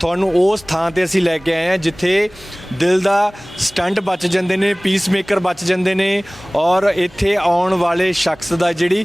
ਤੁਹਾਨੂੰ ਉਸ ਥਾਂ ਤੇ ਅਸੀਂ ਲੈ ਕੇ ਆਏ ਹਾਂ ਜਿੱਥੇ ਦਿਲ ਦਾ ਸਟੰਟ ਬਚ ਜਾਂਦੇ ਨੇ ਪੀਸਮੇਕਰ ਬਚ ਜਾਂਦੇ ਨੇ ਔਰ ਇੱਥੇ ਆਉਣ ਵਾਲੇ ਸ਼ਖਸ ਦਾ ਜਿਹੜੀ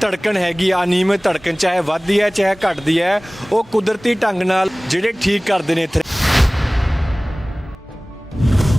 ਧੜਕਣ ਹੈਗੀ ਆ, ਅਨੀਮਿਤ ਧੜਕਣ ਚਾਹੇ ਵੱਧਦੀ ਹੈ ਚਾਹੇ ਘਟਦੀ ਹੈ ਉਹ ਕੁਦਰਤੀ ਢੰਗ ਨਾਲ ਜਿਹੜੇ ਠੀਕ ਕਰਦੇ ਨੇ ਇੱਥੇ।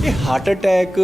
ਇਹ ਹਾਰਟ ਅਟੈਕ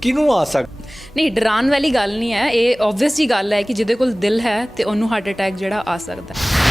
ਕਿਹਨੂੰ ਆ ਸਕਦਾ ਨਹੀਂ ਡਰਾਉਣ ਵਾਲੀ ਗੱਲ ਨਹੀਂ ਹੈ। ਇਹ ਆਬਵੀਅਸ ਜੀ ਗੱਲ ਹੈ ਕਿ ਜਿਹਦੇ ਕੋਲ ਦਿਲ ਹੈ ਤੇ ਉਹਨੂੰ ਹਾਰਟ ਅਟੈਕ ਜਿਹੜਾ ਆ ਸਕਦਾ ਹੈ।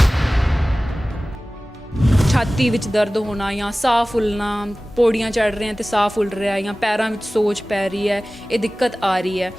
ਛਾਤੀ ਵਿੱਚ ਦਰਦ ਹੋਣਾ ਜਾਂ ਸਾਹ ਫੁੱਲਣਾ ਪੌੜੀਆਂ ਚੜ ਰਹੇ ਆ ਤੇ ਸਾਹ ਫੁੱਲ ਰਿਹਾ ਜਾਂ ਪੈਰਾਂ ਵਿੱਚ ਸੋਜ ਪੈ ਰਹੀ ਹੈ ਇਹ ਦਿੱਕਤ ਆ ਰਹੀ ਹੈ।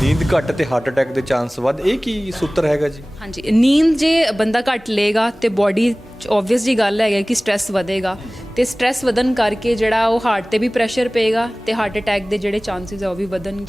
ਨੀਂਦ ਘੱਟ ਤੇ ਹਾਰਟ ਅਟੈਕ ਦੇ ਚਾਂਸ ਵੱਧ ਇਹ ਕੀ ਸੂਤਰ ਹੈਗਾ ਜੀ? ਹਾਂਜੀ ਨੀਂਦ ਜੇ ਬੰਦਾ ਘੱਟ ਲੇਗਾ ਤੇ ਬਾਡੀ ਆਬਵੀਅਸ ਜੀ ਗੱਲ ਹੈਗਾ ਕਿ ਸਟ्रेस ਵਧੇਗਾ ਤੇ ਸਟ्रेस ਵਧਨ ਕਰਕੇ ਜਿਹੜਾ ਉਹ ਹਾਰਟ ਤੇ ਵੀ ਪ੍ਰੈਸ਼ਰ ਪਏਗਾ ਤੇ ਹਾਰਟ ਅਟੈਕ ਦੇ ਜਿਹੜੇ ਚਾਂਸਸ ਆ ਉਹ ਵੀ ਵਧਣਗੇ।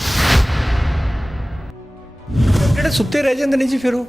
ਜਿਹੜੇ ਸੁੱਤੇ ਰਹਿ ਜਾਂਦੇ ਨੇ ਜੀ ਫਿਰ ਉਹ?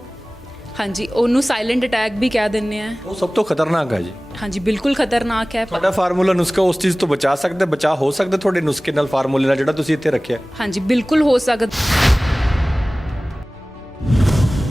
ਹਾਂਜੀ ਉਹਨੂੰ ਸਾਇਲੈਂਟ ਅਟੈਕ ਵੀ ਕਹਿ ਦਿੰਦੇ ਆ। ਉਹ ਸਭ ਤੋਂ ਖਤਰਨਾਕ ਹੈ ਜੀ। ਹਾਂਜੀ ਬਿਲਕੁਲ ਖਤਰਨਾਕ ਹੈ। ਤੁਹਾਡਾ ਫਾਰਮੂਲਾ ਨੁਸਖਾ ਉਸ ਚੀਜ਼ ਤੋਂ ਬਚਾ ਸਕਦਾ ਬਚਾ ਹੋ ਸਕਦਾ ਤੁਹਾਡੇ ਨੁਸਖੇ ਨਾਲ ਫਾਰਮੂਲੇ ਨਾਲ ਜਿਹੜਾ ਤੁਸੀਂ ਇੱਥੇ ਰੱਖਿਆ। ਹਾਂਜੀ ਬਿਲਕੁਲ ਹੋ ਸਕਦਾ।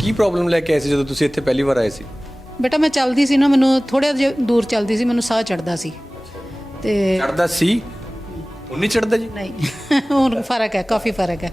ਕੀ ਪ੍ਰੋਬਲਮ ਲੈ ਕੇ ਆਏ ਸੀ ਜਦੋਂ ਤੁਸੀਂ ਇੱਥੇ ਪਹਿਲੀ ਵਾਰ ਆਏ ਸੀ? ਬੇਟਾ ਮੈਂ ਚੱਲਦੀ ਸੀ ਨਾ ਮੈਨੂੰ ਥੋੜਾ ਜਿਹਾ ਦੂਰ ਚੱਲਦੀ ਸੀ ਮੈਨੂੰ ਸਾਹ ਚੜਦਾ ਸੀ। ਤੇ ਚੜਦਾ ਸੀ? ਉਹ ਨਹੀਂ ਚੜਦਾ ਜੀ? ਨਹੀਂ ਹੁਣ ਫ਼ਰਕ ਹੈ ਕਾਫੀ ਫ਼ਰਕ ਹੈ।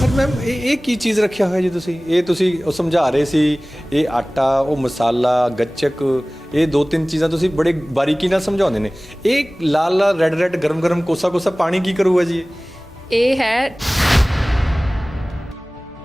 ਪਰ ਮੈਮ ਇਹ ਇਹ ਕੀ ਚੀਜ਼ ਰੱਖਿਆ ਹੋਇਆ ਜੀ ਤੁਸੀਂ? ਇਹ ਤੁਸੀਂ ਉਹ ਸਮਝਾ ਰਹੇ ਸੀ ਇਹ ਆਟਾ ਉਹ ਮਸਾਲਾ ਗੱਚਕ ਇਹ ਦੋ ਤਿੰਨ ਚੀਜ਼ਾਂ ਤੁਸੀਂ ਬੜੇ ਬਾਰੀਕੀ ਨਾਲ ਸਮਝਾਉਂਦੇ ਨੇ। ਇਹ ਲਾਲ ਲਾਲ ਰੈੱਡ ਰੈੱਡ ਗਰਮ ਗਰਮ ਕੋਸਾ ਕੋਸਾ ਪਾਣੀ ਕੀ ਕਰੂਗਾ ਜੀ? ਇਹ ਹੈ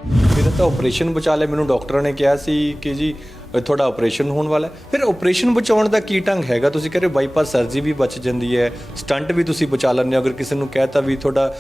ਮੇਰਾ ਤਾਂ ਆਪਰੇਸ਼ਨ ਬਚਾ ਲਿਆ ਮੈਨੂੰ ਡਾਕਟਰਾਂ ਨੇ ਕਿਹਾ ਸੀ ਕਿ ਜੀ ਤੁਹਾਡਾ ਆਪਰੇਸ਼ਨ ਹੋਣ ਵਾਲਾ ਹੈ। ਫਿਰ ਆਪਰੇਸ਼ਨ ਬਚਾਉਣ ਦਾ ਕੀ ਢੰਗ ਹੈਗਾ? ਤੁਸੀਂ ਕਹਿੰਦੇ ਬਾਈਪਾਸ ਸਰਜਰੀ ਵੀ ਬਚ ਜਾਂਦੀ ਹੈ ਸਟੰਟ ਵੀ ਤੁਸੀਂ ਬਚਾ ਲੈਂਦੇ ਹੋ। ਅਗਰ ਕਿਸੇ ਨੂੰ ਕਹਿਤਾ ਵੀ ਤੁਹਾਡਾ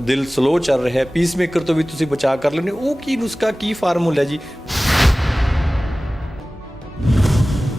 ਦਿਲ ਸਲੋ ਚੱਲ ਰਿਹਾ ਹੈ ਪੀਸਮੇਕਰ ਤੋਂ ਵੀ ਤੁਸੀਂ ਬਚਾ ਕਰ ਲੈਂਦੇ ਹੋ। ਉਹ ਕੀ ਨੁਸਖਾ ਕੀ ਫਾਰਮੂਲਾ ਜੀ?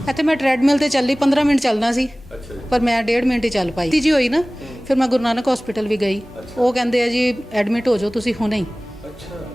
ਇੱਥੇ ਮੈਂ ਟ੍ਰੈਡਮਿਲ ਤੇ ਚੱਲੀ 15 ਮਿੰਟ ਚੱਲਣਾ ਸੀ। ਪਰ ਮੈਂ ਡੇਢ ਮਿੰਟ ਹੀ ਚੱਲ ਪਾਈ। ਤੀਜੀ ਹੋਈ ਨਾ ਫਿਰ ਮੈਂ ਗੁਰੂ ਨਾਨਕ ਹਸਪੀਟਲ ਵੀ ਗਈ। ਉਹ ਕਹਿੰਦੇ ਆ ਜੀ ਐਡਮਿਟ ਹੋ ਜਾਓ ਤੁਸੀਂ ਹੁਣੇ ਹੀ।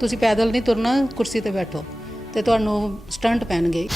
ਤੁਸੀਂ ਪੈਦਲ ਨਹੀਂ ਤੁਰਨਾ ਕੁਰਸੀ ਤੇ ਬੈਠੋ। ਤੇ ਤੁਹਾਨੂੰ ਸਟੰਟ ਪੈਣਗੇ।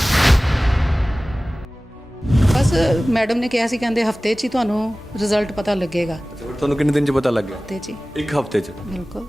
ਬਸ ਮੈਡਮ ਨੇ ਕਿਹਾ ਸੀ ਕਹਿੰਦੇ ਹਫ਼ਤੇ 'ਚ ਹੀ ਤੁਹਾਨੂੰ ਰਿਜ਼ਲਟ ਪਤਾ ਲੱਗੇਗਾ। ਫਿਰ ਤੁਹਾਨੂੰ ਕਿੰਨੇ ਦਿਨ ਚ ਪਤਾ ਲੱਗ ਗਿਆ ਹਫ਼ਤੇ 'ਚ ਹੀ। ਇੱਕ ਹਫ਼ਤੇ ਚ? ਬਿਲਕੁਲ।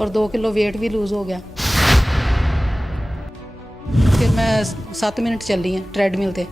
ਔਰ 2 ਕਿਲੋ weight ਵੀ ਲੂਜ਼ ਹੋ ਗਿਆ। ਫਿਰ ਮੈਂ 7 ਮਿੰਟ ਚੱਲੀ ਆ ਟ੍ਰੈਡਮਿਲ ਤੇ।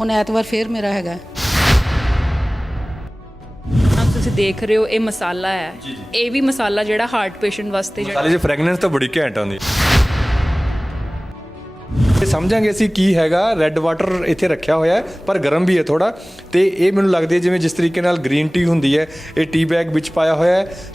ਹੁਣ ਐਤਵਾਰ ਫੇਰ ਮੇਰਾ ਹੈਗਾ ਆਪ ਤੁਸੀਂ ਦੇਖ ਰਹੇ ਹੋ ਇਹ ਮਸਾਲਾ ਹੈ। ਇਹ ਵੀ ਮਸਾਲਾ ਜਿਹੜਾ ਹਾਰਟ ਪੇਸ਼ੈਂਟ ਵਾਸਤੇ ਜਿਹੜਾ ਸਾਲੇ ਜੀ ਫ੍ਰੈਗਨੈਂਸ ਤਾਂ ਬੜੀ ਘੈਂਟ ਆਉਂਦੀ ਇਹ ਸਮਝਾਂਗੇ ਅਸੀਂ ਕੀ ਹੈਗਾ। ਰੈੱਡ ਵਾਟਰ ਇੱਥੇ ਰੱਖਿਆ ਹੋਇਆ ਹੈ, ਪਰ ਗਰਮ ਵੀ ਹੈ ਥੋੜਾ ਤੇ ਇਹ ਮੈਨੂੰ ਲੱਗਦੀ ਹੈ ਜਿਵੇਂ ਜਿਸ ਤਰੀਕੇ ਨਾਲ ਗ੍ਰੀਨ ਟੀ ਹੁੰਦੀ ਹੈ, ਇਹ ਟੀ ਬੈਗ ਵਿੱਚ ਪਾਇਆ ਹੋਇਆ ਹੈ।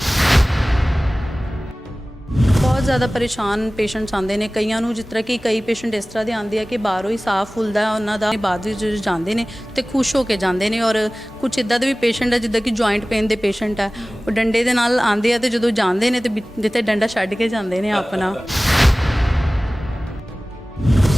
ਬਹੁਤ ਜ਼ਿਆਦਾ ਪਰੇਸ਼ਾਨ ਪੇਸ਼ੈਂਟਸ ਆਉਂਦੇ ਨੇ। ਕਈਆਂ ਨੂੰ ਜਿਸ ਤਰ੍ਹਾਂ ਕਿ ਕਈ ਪੇਸ਼ੈਂਟ ਇਸ ਤਰ੍ਹਾਂ ਦੇ ਆਉਂਦੇ ਆ ਕਿ ਬਾਹਰੋਂ ਹੀ ਸਾਫ਼ ਫੁੱਲਦਾ ਹੈ, ਉਹਨਾਂ ਦਾ ਬਾਅਦ ਵਿੱਚ ਜਦੋਂ ਜਾਂਦੇ ਨੇ ਤੇ ਖੁਸ਼ ਹੋ ਕੇ ਜਾਂਦੇ ਨੇ। ਔਰ ਕੁਝ ਇਦਾਂ ਦੇ ਵੀ ਪੇਸ਼ੈਂਟ ਹੈ ਜਿੱਦਾਂ ਕਿ ਜੁਆਇੰਟ ਪੇਨ ਦੇ ਪੇਸ਼ੈਂਟ ਹੈ ਉਹ ਡੰਡੇ ਦੇ ਨਾਲ ਆਉਂਦੇ ਆ ਤੇ ਜਦੋਂ ਜਾਂਦੇ ਨੇ ਤੇ ਜਿੱਥੇ ਡੰਡਾ ਛੱਡ ਕੇ ਜਾਂਦੇ ਨੇ ਆਪਣਾ।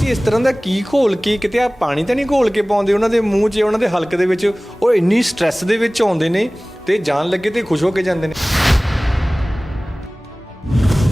ਇਸ ਤਰ੍ਹਾਂ ਦਾ ਕੀ ਘੋਲ ਕੇ ਕਿਤੇ ਆ ਪਾਣੀ ਤਾਂ ਨਹੀਂ ਘੋਲ ਕੇ ਪਾਉਂਦੇ? ਉਹਨਾਂ ਦੇ ਮੂੰਹ 'ਚ ਉਹਨਾਂ ਦੇ ਹਲਕ ਦੇ ਵਿੱਚ ਉਹ ਇੰਨੀ ਸਟ੍ਰੈਸ ਦੇ ਵਿੱਚ ਆਉਂਦੇ ਨੇ ਤੇ ਜਾਣ ਲੱਗੇ ਤੇ ਖੁਸ਼ ਹੋ ਕੇ ਜਾਂਦੇ ਨੇ।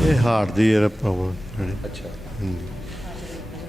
ਇਹ ਹਾਰਟ ਦੀ ਹੈ ਪ੍ਰੋਬਲਮ ਜਿਹੜੀ ਅੱਛਾ।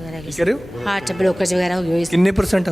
ਵਗੈਰਾ ਕੀ ਕਰਿਓ ਹਾਰਟ ਬਲੋਕੇਜ ਵਗੈਰਾ ਹੋ ਗਈ ਹੋਈ ਸੀ। ਕਿੰਨੇ ਪਰਸੈਂਟ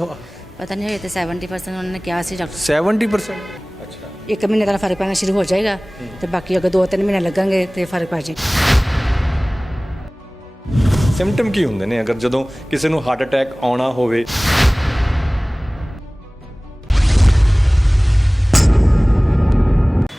ਪਤਾ ਨਹੀਂ ਹੋਏ ਤੇ 70% ਉਹਨਾਂ ਨੇ ਕਿਹਾ ਸੀ ਡਾਕਟਰ 70% ਅੱਛਾ ਇੱਕ ਮਹੀਨੇ ਦਾ ਫ਼ਰਕ ਪੈਣਾ ਸ਼ੁਰੂ ਹੋ ਜਾਏਗਾ ਤੇ ਬਾਕੀ ਅਗਰ 2-3 ਮਹੀਨੇ ਲੱਗਣਗੇ ਤੇ ਫ਼ਰਕ ਪੈ ਜਾਏ ਸਿੰਪਟਮ ਕੀ ਹੁੰਦੇ ਨੇ ਅਗਰ ਜਦੋਂ ਕਿਸੇ ਨੂੰ ਹਾਰਟ ਅਟੈਕ ਆਉਣਾ ਹੋਵੇ?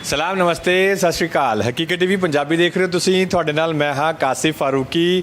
ਸਲਾਮ, ਨਮਸਤੇ, ਸਤਿ ਸ਼੍ਰੀ ਅਕਾਲ। ਹਕੀਕਤ ਟੀਵੀ ਪੰਜਾਬੀ ਦੇਖ ਰਹੇ ਹੋ ਤੁਸੀਂ। ਤੁਹਾਡੇ ਨਾਲ ਮੈਂ ਹਾਂ ਕਾਸਿਫ ਫਾਰੂਕੀ।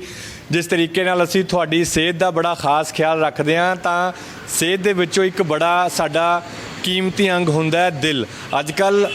ਜਿਸ ਤਰੀਕੇ ਨਾਲ ਅਸੀਂ ਤੁਹਾਡੀ ਸਿਹਤ ਦਾ ਬੜਾ ਖਾਸ ਖਿਆਲ ਰੱਖਦੇ ਹਾਂ, ਤਾਂ ਸਿਹਤ ਦੇ ਵਿੱਚੋਂ ਇੱਕ ਬੜਾ ਸਾਡਾ ਕੀਮਤੀ ਅੰਗ ਹੁੰਦਾ ਹੈ ਦਿਲ। ਅੱਜ ਕੱਲ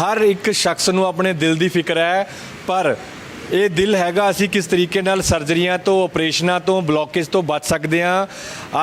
ਹਰ ਇੱਕ ਸ਼ਖਸ ਨੂੰ ਆਪਣੇ ਦਿਲ ਦੀ ਫਿਕਰ ਹੈ, ਪਰ ਇਹ ਦਿਲ ਹੈਗਾ ਅਸੀਂ ਕਿਸ ਤਰੀਕੇ ਨਾਲ ਸਰਜਰੀਆਂ ਤੋਂ, ਆਪਰੇਸ਼ਨਾਂ ਤੋਂ, ਬਲੌਕੇਜ ਤੋਂ ਬਚ ਸਕਦੇ ਹਾਂ।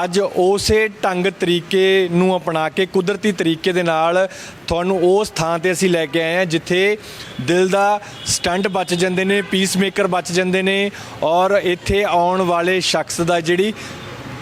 ਅੱਜ ਉਸੇ ਢੰਗ ਤਰੀਕੇ ਨੂੰ ਅਪਣਾ ਕੇ, ਕੁਦਰਤੀ ਤਰੀਕੇ ਦੇ ਨਾਲ ਤੁਹਾਨੂੰ ਉਸ ਥਾਂ ਤੇ ਅਸੀਂ ਲੈ ਕੇ ਆਏ ਹਾਂ, ਜਿੱਥੇ ਦਿਲ ਦਾ ਸਟੰਟ ਬਚ ਜਾਂਦੇ ਨੇ, ਪੀਸਮੇਕਰ ਬਚ ਜਾਂਦੇ ਨੇ ਔਰ ਇੱਥੇ ਆਉਣ ਵਾਲੇ ਸ਼ਖਸ ਦਾ ਜਿਹੜੀ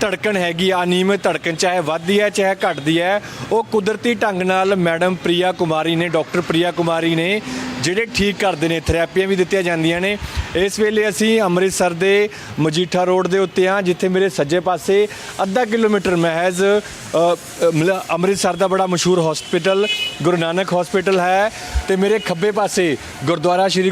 ਧੜਕਣ ਹੈਗੀ ਆ, ਅਨੀਮਿਤ ਧੜਕਣ, ਚਾਹੇ ਵੱਧਦੀ ਹੈ, ਚਾਹੇ ਘਟਦੀ ਹੈ, ਉਹ ਕੁਦਰਤੀ ਢੰਗ ਨਾਲ ਮੈਡਮ ਪ੍ਰਿਆ ਕੁਮਾਰੀ ਨੇ, ਡਾਕਟਰ ਪ੍ਰਿਆ ਕੁਮਾਰੀ ਨੇ ਜਿਹੜੇ ਠੀਕ ਕਰਦੇ ਨੇ, ਥੈਰੇਪੀਆਂ ਵੀ ਦਿੱਤੀਆਂ ਜਾਂਦੀਆਂ ਨੇ। ਇਸ ਵੇਲੇ ਅਸੀਂ ਅੰਮ੍ਰਿਤਸਰ ਦੇ ਮਜੀਠਾ ਰੋਡ ਦੇ ਉੱਤੇ ਆ ਜਿੱਥੇ ਮੇਰੇ ਸੱਜੇ ਪਾਸੇ ਅੱਧਾ ਕਿਲੋਮੀਟਰ ਮਹਿਜ਼ ਮਤਲਬ ਅੰਮ੍ਰਿਤਸਰ ਦਾ ਬੜਾ ਮਸ਼ਹੂਰ ਹਸਪੀਟਲ ਗੁਰੂ ਨਾਨਕ ਹਸਪੀਟਲ ਹੈ ਤੇ ਮੇਰੇ ਖੱਬੇ ਪਾਸੇ ਗੁਰਦੁਆਰਾ ਸ੍ਰੀ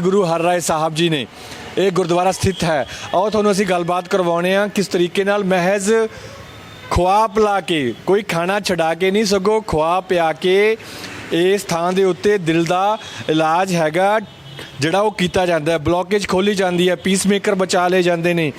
ਗੁਰੂ ਹਰਰਾਏ ਸਾਹਿਬ ਜੀ ਨੇ। ਇਹ ਗੁਰਦੁਆਰਾ ਸਥਿਤ ਹੈ। ਆਓ ਤੁਹਾਨੂੰ ਅਸੀਂ ਗੱਲਬਾਤ ਕਰਵਾਉਣੇ ਆ ਕਿਸ ਤਰੀਕੇ ਨਾਲ ਮਹਿਜ਼ ਖੁਆ ਪਿਲਾ ਕੇ, ਕੋਈ ਖਾਣਾ ਛਡਾ ਕੇ ਨਹੀਂ ਸਗੋਂ ਖੁਆ ਪਿਆ ਕੇ ਇਸ ਥਾਂ ਦੇ ਉੱਤੇ ਦਿਲ ਦਾ ਇਲਾਜ ਹੈਗਾ, ਜਿਹੜਾ ਉਹ ਕੀਤਾ ਜਾਂਦਾ ਹੈ। ਬਲੋਕੇਜ ਖੋਲੀ ਜਾਂਦੀ ਹੈ, ਪੀਸਮੇਕਰ ਬਚਾ ਲਏ ਜਾਂਦੇ ਨੇ।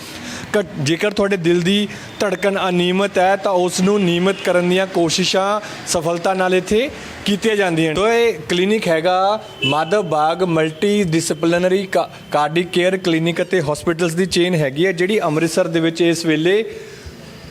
ਕ- ਜੇਕਰ ਤੁਹਾਡੇ ਦਿਲ ਦੀ ਧੜਕਣ ਅਨਿਯਮਿਤ ਹੈ, ਤਾਂ ਉਸ ਨੂੰ ਨਿਯਮਿਤ ਕਰਨ ਦੀਆਂ ਕੋਸ਼ਿਸ਼ਾਂ ਸਫਲਤਾ ਨਾਲ ਇੱਥੇ ਕੀਤੀਆਂ ਜਾਂਦੀਆਂ ਨੇ। ਇਹ ਕਲੀਨਿਕ ਹੈਗਾ Madhav Baug multi disciplinary cardiac care clinic ਅਤੇ ਹਸਪੀਟਲਸ ਦੀ ਚੇਨ ਹੈਗੀ ਹੈ, ਜਿਹੜੀ ਅੰਮ੍ਰਿਤਸਰ ਦੇ ਵਿੱਚ ਇਸ ਵੇਲੇ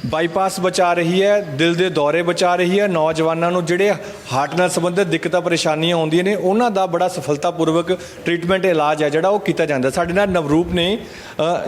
ਬਾਈਪਾਸ ਬਚਾ ਰਹੀ ਹੈ ਦਿਲ ਦੇ ਦੌਰੇ ਬਚਾ ਰਹੀ ਹੈ ਨੌਜਵਾਨਾਂ ਨੂੰ ਜਿਹੜੇ ਹਾਰਟ ਨਾਲ ਸੰਬੰਧਿਤ ਦਿੱਕਤਾਂ ਪਰੇਸ਼ਾਨੀਆਂ ਆਉਂਦੀਆਂ ਨੇ ਉਹਨਾਂ ਦਾ ਬੜਾ ਸਫਲਤਾਪੂਰਵਕ ਟ੍ਰੀਟਮੈਂਟ ਇਲਾਜ ਹੈ ਜਿਹੜਾ ਉਹ ਕੀਤਾ ਜਾਂਦਾ। ਸਾਡੇ ਨਾਲ ਨਵਰੂਪ ਨੇ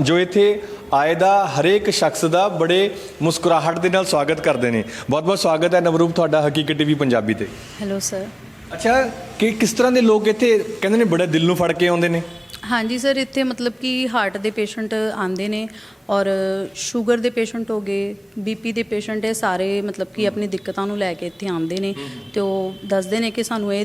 ਜੋ ਇੱਥੇ ਆਏ ਦਾ ਹਰੇਕ ਸ਼ਖਸ ਦਾ ਬੜੇ ਮੁਸਕਰਾਹਟ ਦੇ ਨਾਲ ਸਵਾਗਤ ਕਰਦੇ ਨੇ। ਬਹੁਤ ਬਹੁਤ ਸਵਾਗਤ ਹੈ ਨਵਰੂਪ ਤੁਹਾਡਾ ਹਕੀਕਤ ਟੀਵੀ ਪੰਜਾਬੀ ਤੇ। ਹੈਲੋ ਸਰ ਅੱਛਾ ਕਿ ਕਿਸ ਤਰ੍ਹਾਂ ਦੇ ਲੋਕ ਇੱਥੇ ਕਹਿੰਦੇ ਨੇ ਬੜੇ ਦਿਲ ਨੂੰ ਫੜ ਕੇ ਆਉਂਦੇ ਨੇ? ਹਾਂਜੀ ਸਰ, ਇੱਥੇ ਮਤਲਬ ਕਿ ਹਾਰਟ ਦੇ ਪੇਸ਼ੈਂਟ ਆਉਂਦੇ ਨੇ ਔਰ ਸ਼ੂਗਰ ਦੇ ਪੇਸ਼ੈਂਟ ਹੋ ਗਏ ਬੀਪੀ ਦੇ ਪੇਸ਼ੈਂਟ ਇਹ ਸਾਰੇ ਮਤਲਬ ਕਿ ਆਪਣੀ ਦਿੱਕਤਾਂ ਨੂੰ ਲੈ ਕੇ ਇੱਥੇ ਆਉਂਦੇ ਨੇ ਤੇ ਉਹ ਦੱਸਦੇ ਨੇ ਕਿ ਸਾਨੂੰ ਇਹ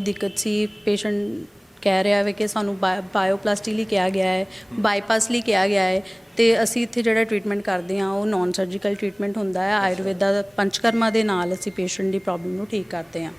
ਦਿੱਕਤ ਸੀ ਪੇਸ਼ੈਂਟ ਕਹਿ ਰਿਹਾ ਹੈ ਕਿ ਸਾਨੂੰ ਬਾਇਓਪਲਾਸਟੀ ਲਈ ਕਿਹਾ ਗਿਆ ਹੈ ਬਾਈਪਾਸ ਲਈ ਕਿਹਾ ਗਿਆ ਹੈ ਤੇ ਅਸੀਂ ਇੱਥੇ ਜਿਹੜਾ ਟ੍ਰੀਟਮੈਂਟ ਕਰਦੇ ਹਾਂ, ਉਹ ਨਾਨ ਸਰਜੀਕਲ ਟ੍ਰੀਟਮੈਂਟ ਹੁੰਦਾ ਹੈ। ਆਯੁਰਵੇਦਾ ਪੰਚਕਰਮਾ ਦੇ ਨਾਲ ਅਸੀਂ ਪੇਸ਼ੈਂਟ ਦੀ ਪ੍ਰੋਬਲਮ ਨੂੰ ਠੀਕ ਕਰਦੇ ਹਾਂ।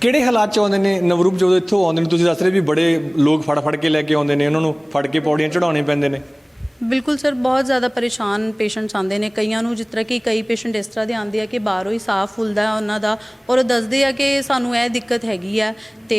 ਕਿਹੜੇ ਹਾਲਾਤ ਚ ਆਉਂਦੇ ਨੇ? ਨਵਰੂਪ ਜਦੋਂ ਇੱਥੋਂ ਆਉਂਦੇ ਨੇ, ਤੁਸੀਂ ਦੱਸ ਰਹੇ ਵੀ ਬੜੇ ਲੋਕ ਫੜ ਫੜ ਕੇ ਲੈ ਕੇ ਆਉਂਦੇ ਨੇ, ਉਹਨਾਂ ਨੂੰ ਫੜ ਕੇ ਪੌੜੀਆਂ ਚੜਾਉਣੇ ਪੈਂਦੇ ਨੇ। ਬਿਲਕੁਲ ਸਰ, ਬਹੁਤ ਜ਼ਿਆਦਾ ਪਰੇਸ਼ਾਨ ਪੇਸ਼ੈਂਟਸ ਆਉਂਦੇ ਨੇ। ਕਈਆਂ ਨੂੰ ਜਿਸ ਤਰ੍ਹਾਂ ਕਿ ਕਈ ਪੇਸ਼ੈਂਟ ਇਸ ਤਰ੍ਹਾਂ ਦੇ ਆਉਂਦੇ ਆ ਕਿ ਬਾਹਰੋਂ ਹੀ ਸਾਫ਼ ਫੁੱਲਦਾ ਉਹਨਾਂ ਦਾ ਔਰ ਉਹ ਦੱਸਦੇ ਆ ਕਿ ਸਾਨੂੰ ਇਹ ਦਿੱਕਤ ਹੈਗੀ ਆ ਤੇ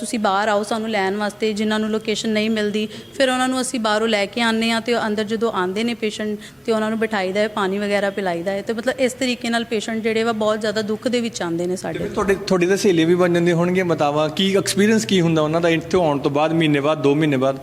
ਤੁਸੀਂ ਬਾਹਰ ਆਓ ਸਾਨੂੰ ਲੈਣ ਵਾਸਤੇ, ਜਿਨ੍ਹਾਂ ਨੂੰ ਲੋਕੇਸ਼ਨ ਨਹੀਂ ਮਿਲਦੀ, ਫਿਰ ਉਹਨਾਂ ਨੂੰ ਅਸੀਂ ਬਾਹਰੋਂ ਲੈ ਕੇ ਆਉਂਦੇ ਆ ਤੇ ਅੰਦਰ ਜਦੋਂ ਆਉਂਦੇ ਨੇ ਪੇਸ਼ੈਂਟ ਤੇ ਉਹਨਾਂ ਨੂੰ ਬਿਠਾਈਦਾ ਹੈ, ਪਾਣੀ ਵਗੈਰਾ ਪਿਲਾਈਦਾ ਹੈ ਤੇ ਮਤਲਬ ਇਸ ਤਰੀਕੇ ਨਾਲ ਪੇਸ਼ੈਂਟ ਜਿਹੜੇ ਵਾ ਬਹੁਤ ਜ਼ਿਆਦਾ ਦੁੱਖ ਦੇ ਵਿੱਚ ਆਉਂਦੇ ਨੇ ਸਾਡੇ। ਤੁਹਾਡੇ ਤੁਹਾਡੇ, ਤੁਹਾਡੀ ਤਾਂ ਸਹੇਲੀ ਵੀ ਬਣ ਜਾਂਦੇ ਹੋਣਗੇ ਮਤਾਵਾ, ਕੀ ਐਕਸਪੀਰੀਅੰਸ ਕੀ ਹੁੰਦਾ ਉਹਨਾਂ ਦਾ ਇੱਥੇ ਆਉਣ ਤੋਂ ਬਾਅਦ, ਮਹੀਨੇ ਬਾਅਦ 2 ਮਹੀਨੇ ਬਾਅਦ?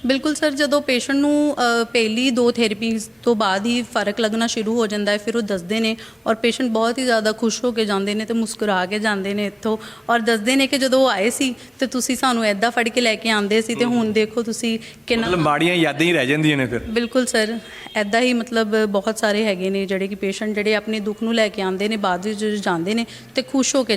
ਬਿਲਕੁਲ ਸਰ ਜਦੋਂ ਪੇਸ਼ੈਂਟ ਨੂੰ ਅ, ਪਹਿਲੀ ਦੋ ਥੈਰੇਪੀਜ਼ ਤੋਂ ਬਾਅਦ ਹੀ ਫ਼ਰਕ ਲੱਗਣਾ ਸ਼ੁਰੂ ਹੋ ਜਾਂਦਾ ਹੈ ਫਿਰ ਉਹ ਦੱਸਦੇ ਨੇ ਔਰ ਪੇਸ਼ੈਂਟ ਬਹੁਤ ਹੀ ਜ਼ਿਆਦਾ ਖੁਸ਼ ਹੋ ਕੇ ਜਾਂਦੇ ਨੇ ਤੇ ਮੁਸਕਰਾ ਕੇ ਜਾਂਦੇ ਨੇ ਇੱਥੋਂ ਔਰ ਦੱਸਦੇ ਨੇ ਕਿ ਜਦੋਂ ਉਹ ਆਏ ਸੀ ਤੇ ਤੁਸੀਂ ਸਾਨੂੰ ਐਦਾਂ ਫੜ ਕੇ ਲੈ ਕੇ ਆਂਦੇ ਸੀ ਤੇ ਹੁਣ ਦੇਖੋ ਤੁਸੀਂ ਕਿੰਨਾ ਮਤਲਬ ਮਾੜੀਆਂ ਯਾਦਾਂ ਹੀ ਰਹਿ ਜਾਂਦੀਆਂ ਨੇ ਫਿਰ। ਬਿਲਕੁਲ ਸਰ ਐਦਾਂ ਹੀ ਮਤਲਬ ਬਹੁਤ ਸਾਰੇ ਹੈਗੇ ਨੇ ਜਿਹੜੇ ਕਿ ਪੇਸ਼ੈਂਟ ਜਿਹੜੇ ਆਪਣੇ ਦੁੱਖ ਨੂੰ ਲੈ ਕੇ ਆਉਂਦੇ ਨੇ ਬਾਅਦ ਵਿੱਚ ਜਦੋਂ ਜਾਂਦੇ ਨੇ ਤੇ ਖੁਸ਼ ਹੋ ਕੇ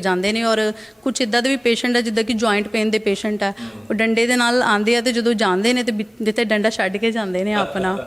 ਜਾਂਦੇ ਨੇ ਔਰ ਕੁਝ ਇਦਾਂ ਦੇ ਵੀ ਪੇਸ਼ੈਂਟ ਆ ਜਿੱਦਾਂ ਕਿ ਜੁਆਇੰਟ ਪੇਨ ਦੇ ਪੇਸ਼ੈਂਟ ਆ ਉਹ ਡੰਡੇ ਦੇ ਨਾਲ ਆਉਂਦੇ ਆ ਤੇ ਜਦੋਂ ਜਾਂਦੇ ਨੇ ਤੇ ਜਿੱਥੇ ਡੰਡਾ ਛੱਡ ਕੇ ਜਾਂਦੇ ਨੇ ਆਪਣਾ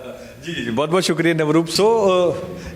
ਜੀ ਜੀ ਬਹੁਤ ਬਹੁਤ ਸ਼ੁਕਰੀਆ ਨਵਰੂਪ। ਸੋ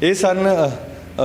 ਇਹ ਸਨ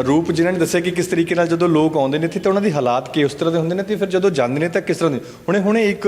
ਰੂਪ ਜਿਨ੍ਹਾਂ ਨੇ ਦੱਸਿਆ ਕਿ ਕਿਸ ਤਰੀਕੇ ਨਾਲ ਜਦੋਂ ਲੋਕ ਆਉਂਦੇ ਨੇ ਇੱਥੇ ਤਾਂ ਉਹਨਾਂ ਦੀ ਹਾਲਾਤ ਕੀ ਉਸ ਤਰ੍ਹਾਂ ਦੇ ਹੁੰਦੇ ਨੇ ਤੇ ਫਿਰ ਜਦੋਂ ਜਾਂਦੇ ਨੇ ਤਾਂ ਕਿਸ ਤਰ੍ਹਾਂ ਦੇ ਹੁਣੇ ਹੁਣੇ ਇੱਕ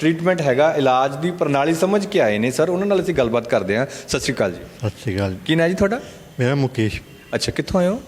ਟ੍ਰੀਟਮੈਂਟ ਹੈਗਾ ਇਲਾਜ ਦੀ ਪ੍ਰਣਾਲੀ ਸਮਝ ਕੇ ਆਏ ਨੇ ਸਰ। ਉਹਨਾਂ ਨਾਲ ਅਸੀਂ ਗੱਲਬਾਤ ਕਰਦੇ ਹਾਂ। ਸਤਿ ਸ਼੍ਰੀ ਅਕਾਲ ਜੀ। ਸਤਿ ਸ਼੍ਰੀ ਅਕਾਲ ਕੀ ਨਾਂ ਜੀ ਤੁਹਾਡਾ? ਮੇਰਾ ਮੁਕੇਸ਼। ਅੱਛਾ ਕਿੱਥੋਂ ਆਏ ਹੋ?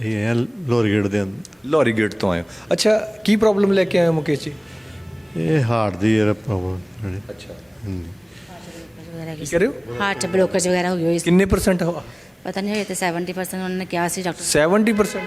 ਇਹ ਹੈ ਲੋਰੀਗੇਟ ਦੇ ਅੰਦਰ। ਲੋਰੀ ਗੇਟ ਤੋਂ ਆਏ ਹੋ। ਅੱਛਾ ਕੀ ਪ੍ਰੋਬਲਮ ਲੈ ਕੇ ਆਏ ਹੋ ਮੁਕੇਸ਼ ਜੀ? ਇਹ ਹਾਰਟ ਦੀ ਪ੍ਰੋਬਲਮ ਅੱਛਾ। ਹਾਂਜੀ। ਕੀ ਕਰ ਰਹੇ ਹੋ ਹਾਰਟ ਚ ਬਲੋਕੇਜ ਵਗੈਰਾ ਹੋ ਗਈ ਹੋਈ ਸੀ। ਕਿੰਨੇ ਪਰਸੈਂਟ ਪਤਾ ਨਹੀਂ ਹੋਏ ਤੇ 70% ਉਹਨਾਂ ਨੇ ਕਿਹਾ ਸੀ ਡਾਕਟਰ 70%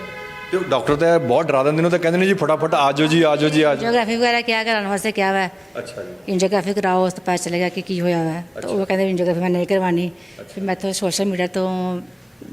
ਤੇ ਡਾਕਟਰ ਤਾਂ ਬਹੁਤ ਡਰਾ ਦਿੰਦੇ ਨੇ ਉਹ ਤਾਂ ਕਹਿੰਦੇ ਨੇ ਜੀ ਫਟਾਫਟ ਆ ਜਾਓ ਜੀ ਆ ਜਾਓ ਜੀ ਆ ਜਾਓ। ਐਂਜੀਓਗ੍ਰਾਫੀ ਵਗੈਰਾ ਕਰਾਉਣ ਵਾਸਤੇ ਕਿਹਾ ਵਾ। ਅੱਛਾ ਜੀ। ਐਂਜੀਓਗ੍ਰਾਫੀ ਕਰਾਓ ਉਸ ਤੋਂ ਪਤਾ ਚੱਲੇਗਾ ਕਿ ਕੀ ਹੋਇਆ ਵਾ। ਤਾਂ ਉਹ ਕਹਿੰਦੇ ਐਂਜੀਓਗ੍ਰਾਫੀ ਮੈਂ ਨਹੀਂ ਕਰਵਾਉਣੀ। ਫਿਰ ਮੈਂ ਤੋਂ ਸੋਸ਼ਲ ਮੀਡੀਆ ਤੋਂ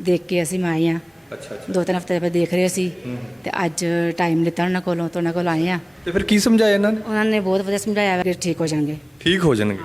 ਦੇਖ ਕੇ ਅਸੀਂ ਮੈਂ ਆਈ ਹਾਂ। ਅੱਛਾ ਦੋ ਤਿੰਨ ਹਫ਼ਤੇ ਪਹਿਲਾਂ ਦੇਖ ਰਹੇ ਸੀ ਤੇ ਅੱਜ ਟਾਈਮ ਲਿੱਤਾ ਉਹਨਾਂ ਕੋਲੋਂ ਤੋਂ ਉਹਨਾਂ ਕੋਲ ਆਏ ਆ ਤੇ ਫਿਰ ਕੀ ਸਮਝਾਇਆ ਇਹਨਾਂ ਨੇ? ਉਹਨਾਂ ਨੇ ਬਹੁਤ ਵਧੀਆ ਸਮਝਾਇਆ ਕਿ ਠੀਕ ਹੋ ਜਾਣਗੇ। ਠੀਕ ਹੋ ਜਾਣਗੇ।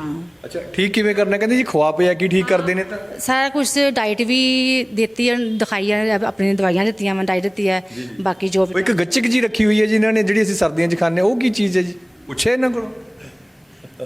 ਅੱਛਾ ਠੀਕ ਕਿਵੇਂ ਕਰਨਾ? ਕਹਿੰਦੇ ਜੀ ਖਵਾ ਪਿਆ ਕੀ ਠੀਕ ਕਰਦੇ ਨੇ ਤਾਂ? ਸਾਰਾ ਕੁਝ ਡਾਈਟ ਵੀ ਦਿੱਤੀ ਹੈ ਦਿਖਾਈ ਹੈ ਆਪਣੀ ਦਵਾਈਆਂ ਦਿੱਤੀਆਂ ਮੈਂ ਡਾਈਟ ਦਿੱਤੀ ਹੈ ਬਾਕੀ ਜੋ ਉਹ ਇੱਕ ਗੱਚਕ ਜੀ ਰੱਖੀ ਹੋਈ ਹੈ ਜੀ ਇਹਨਾਂ ਨੇ ਜਿਹੜੀ ਅਸੀਂ ਸਰਦੀਆਂ 'ਚ ਖਾਂਦੇ ਹਾਂ ਉਹ ਕੀ ਚੀਜ਼ ਹੈ ਜੀ? ਪੁੱਛਿਆ ਇਹਨਾਂ ਕੋਲੋਂ?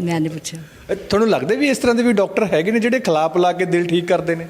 ਮੈਂ ਨਹੀਂ ਪੁੱਛਿਆ। ਇਹ ਤੁਹਾਨੂੰ ਲੱਗਦਾ ਵੀ ਇਸ ਤਰ੍ਹਾਂ ਦੇ ਵੀ ਡਾਕਟਰ ਹੈਗੇ ਨੇ ਜਿਹੜੇ ਖਿਲਾਫ ਲਾ ਕੇ ਦਿਲ ਠੀਕ ਕਰਦੇ ਨੇ?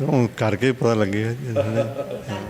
ਹੁਣ ਕਰਕੇ ਪਤਾ ਲੱਗੇਗਾ ਜੀ ਇਹਨਾਂ ਨੇ।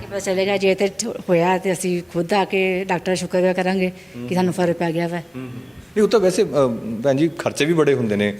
ਕਿ ਪਤਾ ਚੱਲੇਗਾ ਜੇ ਤੇ ਹੋਇਆ ਤੇ ਅਸੀਂ ਖੁਦ ਆ ਕੇ ਡਾਕਟਰ ਦਾ ਸ਼ੁਕਰ ਕਰਾਂਗੇ ਕਿ ਸਾਨੂੰ ਫ਼ਰਕ ਪੈ ਗਿਆ ਵਾ। ਨਹੀਂ ਉਹ ਤਾਂ ਵੈਸੇ ਅ, ਭੈਣ ਜੀ ਖਰਚੇ ਵੀ ਬੜੇ ਹੁੰਦੇ ਨੇ।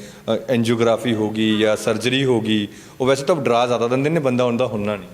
ਐਂਜੀਓਗ੍ਰਾਫੀ ਹੋ ਗਈ ਜਾਂ ਸਰਜਰੀ ਹੋ ਗਈ ਉਹ ਵੈਸੇ ਤਾਂ ਡਰਾ ਜ਼ਿਆਦਾ ਦਿੰਦੇ ਨੇ ਬੰਦਾ ਹੁੰਦਾ ਹੁੰਨਾ ਨਹੀਂ।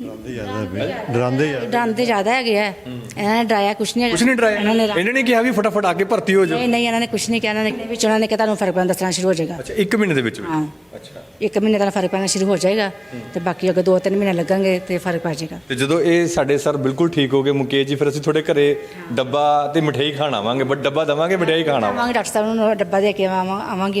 ਡਰਾਉਂਦੇ ਜ਼ਿਆਦਾ ਡਰਾਉਂਦੇ ਜ਼ਿਆਦਾ। ਡਰਾਉਂਦੇ ਜ਼ਿਆਦਾ। ਹੈਗੇ ਆ। ਇਹਨਾਂ ਨੇ ਡਰਾਇਆ ਕੁਛ ਨਹੀਂ। ਕੁਛ ਨਹੀਂ ਡਰਾਇਆ। ਇਹਨਾਂ ਨੇ ਇਹਨਾਂ ਨੇ ਕਿਹਾ ਵੀ ਫਟਾਫਟ ਆ ਕੇ ਭਰਤੀ ਹੋ ਜਾਓ। ਨਹੀਂ ਨਹੀਂ ਇਹਨਾਂ ਨੇ ਕੁਛ ਨਹੀਂ ਕਿਹਾ। ਇਹਨਾਂ ਨੇ ਵਿੱਚ ਉਹਨਾਂ ਨੇ ਕਿਹਾ ਤੁਹਾਨੂੰ ਫ਼ਰਕ ਪੈਣਾ ਦੱਸਣਾ ਸ਼ੁਰੂ ਹੋ ਜਾਏਗਾ। ਅੱਛਾ 1 ਮਹੀਨੇ ਦੇ ਵਿੱਚ ਵਿੱਚ ਹਾਂ। ਅੱਛਾ। ਇੱਕ ਮਹੀਨੇ ਦਾ ਫ਼ਰਕ ਪੈਣਾ ਸ਼ੁਰੂ ਹੋ ਜਾਏਗਾ ਤੇ ਬਾਕੀ ਅਗਰ ਦੋ ਤਿੰਨ ਮਹੀਨੇ ਲੱਗਣਗੇ ਤੇ ਫ਼ਰਕ ਪੈ ਜਾਏਗਾ। ਤੇ ਜਦੋਂ ਇਹ ਸਾਡੇ ਸਰ ਬਿਲਕੁਲ ਠੀਕ ਹੋ ਗਏ ਮੁਕੇਸ਼ ਜੀ ਫਿਰ ਅਸੀਂ ਤੁਹਾਡੇ ਘਰੇ ਡੱਬਾ ਤੇ ਮਠਿਆਈ ਖਾਣ ਆਵਾਂਗੇ ਬਟ ਡੱਬਾ ਦਵਾਂਗੇ ਮਠਿਆਈ ਖਾਣਾ ਆਵਾਂਗੇ ਡਾਕਟਰ ਸਾਹਿਬ ਨੂੰ ਡੱਬਾ ਦੇ ਕੇ ਆਵਾਂ ਆਵਾਂਗੇ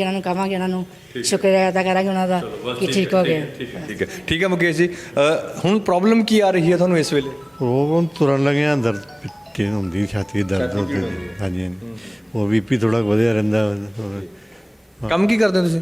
ਉਹਨਾਂ ਨੂੰ ਕਹਾਂਗੇ ਉਹਨਾਂ ਨੂੰ। ਸ਼ੁਕਰ ਅਦਾ ਕਰਾਂਗੇ ਉਹਨਾਂ ਦਾ ਕਿ ਠੀਕ ਹੋ ਗਏ। ਠੀਕ ਹੈ। ਠੀਕ ਹੈ। ਠੀਕ ਹੈ ਮੁਕੇਸ਼ ਜੀ ਅ, ਹੁਣ ਪ੍ਰੋਬਲਮ ਕੀ ਆ ਰਹੀ ਹੈ ਤੁਹਾਨੂੰ ਇਸ ਵੇਲੇ? ਉਹ ਹੁਣ ਤੁਰਨ ਲੱਗਿਆ ਦਰਦ ਪਿੱਛੇ ਹੁੰਦੀ ਛਾਤੀ ਦੀ ਦਰਦ ਹੁੰਦੀ। ਹਾਂਜੀ ਹਾਂਜੀ। ਉਹ ਬੀਪੀ ਥੋੜਾ ਵਧਿਆ ਰਹਿੰਦਾ। ਹੋਰ। ਕੰਮ ਕੀ ਕਰਦੇ ਹੋ ਤੁਸੀਂ?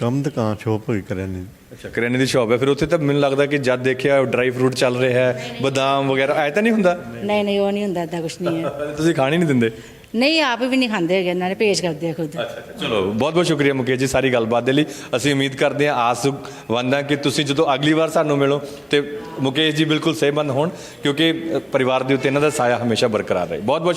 ਕੰਮ ਦੁਕਾਨ ਸ਼ੋਪ ਹੋਈ ਕਰਿਆ ਨਹੀਂ ਅੱਛਾ ਕਰਿਆਨੇ ਦੀ ਸ਼ਾਪ ਹੈ। ਫਿਰ ਉੱਥੇ ਤਾਂ ਮੈਨੂੰ ਲੱਗਦਾ ਕਿ ਜਦ ਦੇਖਿਆ ਡਰਾਈ ਫਰੂਟ ਚੱਲ ਰਿਹਾ ਹੈ ਬਦਾਮ ਵਗੈਰਾ ਐ ਤਾਂ ਨਹੀਂ ਹੁੰਦਾ? ਨਹੀਂ ਨਹੀਂ ਉਹ ਨਹੀਂ ਹੁੰਦਾ ਏਦਾਂ ਕੁਛ ਨਹੀਂ ਹੈ। ਤੁਸੀਂ ਖਾਣ ਹੀ ਨਹੀਂ ਦਿੰਦੇ? ਨਹੀਂ ਆਪ ਵੀ ਨਹੀਂ ਖਾਂਦੇ ਹੈਗੇ ਇਹਨਾਂ ਨੇ ਪੇਸ਼ ਕਰਦੇ ਆ ਖੁਦ। ਚਲੋ ਬਹੁਤ ਬਹੁਤ ਸ਼ੁਕਰੀਆ ਮੁਕੇਸ਼ ਜੀ ਸਾਰੀ ਗੱਲਬਾਤ ਦੇ ਲਈ। ਅਸੀਂ ਉਮੀਦ ਕਰਦੇ ਹਾਂ ਆਸ ਵੰਦਾਂ ਕਿ ਤੁਸੀਂ ਜਦੋਂ ਅਗਲੀ ਵਾਰ ਸਾਨੂੰ ਮਿਲੋ ਤੇ ਮੁਕੇਸ਼ ਜੀ ਬਿਲਕੁਲ ਸਿਹਤਮੰਦ ਹੋਣ ਕਿਉਂਕਿ ਪਰਿਵਾਰ ਦੇ ਉੱਤੇ ਇਹਨਾਂ ਦਾ ਸਾਇਆ ਹਮੇਸ਼ਾ ਬਰਕਰਾਰ ਰਹੇ। ਬਹੁਤ ਬਹੁਤ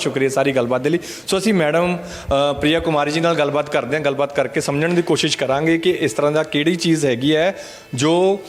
ਸ਼ੁਕਰੀਆ ਸਾਰੀ ਗੱਲਬਾਤ ਦੇ ਲਈ। ਸੋ ਅਸੀਂ ਮੈਡਮ ਅ, ਪ੍ਰਿਆ ਕੁਮਾਰੀ ਜੀ ਨਾਲ ਗੱਲਬਾਤ ਕਰਦੇ ਹਾਂ ਗੱਲਬਾਤ ਕਰਕੇ ਸਮਝਣ ਦੀ ਕੋਸ਼ਿਸ਼ ਕਰਾਂਗੇ ਕਿ ਇਸ ਤਰ੍ਹਾਂ ਦਾ ਕਿਹੜੀ ਚੀਜ਼ ਹੈਗੀ ਹੈ ਜੋ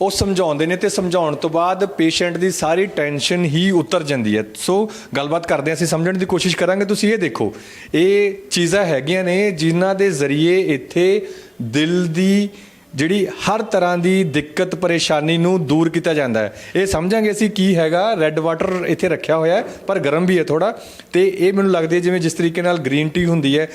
ਉਹ ਸਮਝਾਉਂਦੇ ਨੇ ਤੇ ਸਮਝਾਉਣ ਤੋਂ ਬਾਅਦ ਪੇਸ਼ੈਂਟ ਦੀ ਸਾਰੀ ਟੈਨਸ਼ਨ ਹੀ ਉਤਰ ਜਾਂਦੀ ਹੈ। ਸੋ ਗੱਲਬਾਤ ਕਰਦੇ ਹਾਂ, ਅਸੀਂ ਸਮਝਣ ਦੀ ਕੋਸ਼ਿਸ਼ ਕਰਾਂਗੇ। ਤੁਸੀਂ ਇਹ ਦੇਖੋ, ਇਹ ਚੀਜ਼ਾਂ ਹੈਗੀਆਂ ਨੇ ਜਿਨ੍ਹਾਂ ਦੇ ਜ਼ਰੀਏ ਇੱਥੇ ਦਿਲ ਦੀ ਜਿਹੜੀ ਹਰ ਤਰ੍ਹਾਂ ਦੀ ਦਿੱਕਤ, ਪਰੇਸ਼ਾਨੀ ਨੂੰ ਦੂਰ ਕੀਤਾ ਜਾਂਦਾ ਹੈ। ਇਹ ਸਮਝਾਂਗੇ ਅਸੀਂ ਕੀ ਹੈਗਾ ਰੈੱਡ ਵਾਟਰ ਇੱਥੇ ਰੱਖਿਆ ਹੋਇਆ ਪਰ ਗਰਮ ਵੀ ਹੈ ਥੋੜਾ ਤੇ ਇਹ ਮੈਨੂੰ ਲੱਗਦਾ ਜਿਵੇਂ ਜਿਸ ਤਰੀਕੇ ਨਾਲ ਗ੍ਰੀਨ ਟੀ ਹੁੰਦੀ ਹੈ,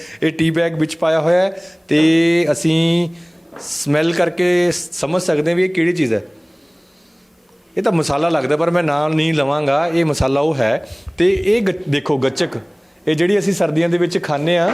ਇਹ ਟੀ ਬੈਗ ਵਿੱਚ ਪਾਇਆ ਹੋਇਆ ਹੈ। ਤੇ ਅਸੀਂ ਸਮੈਲ ਕਰਕੇ ਸਮਝ ਸਕਦੇ ਵੀ ਇਹ ਕਿਹੜੀ ਚੀਜ਼ ਹੈ। ਇਹ ਤਾਂ ਮਸਾਲਾ ਲੱਗਦਾ ਪਰ ਮੈਂ ਨਾਮ ਨਹੀਂ ਲਵਾਂਗਾ ਇਹ ਮਸਾਲਾ ਉਹ ਹੈ। ਤੇ ਇਹ ਗ- ਦੇਖੋ ਗੱਚਕ ਇਹ ਜਿਹੜੀ ਅਸੀਂ ਸਰਦੀਆਂ ਦੇ ਵਿੱਚ ਖਾਂਦੇ ਆ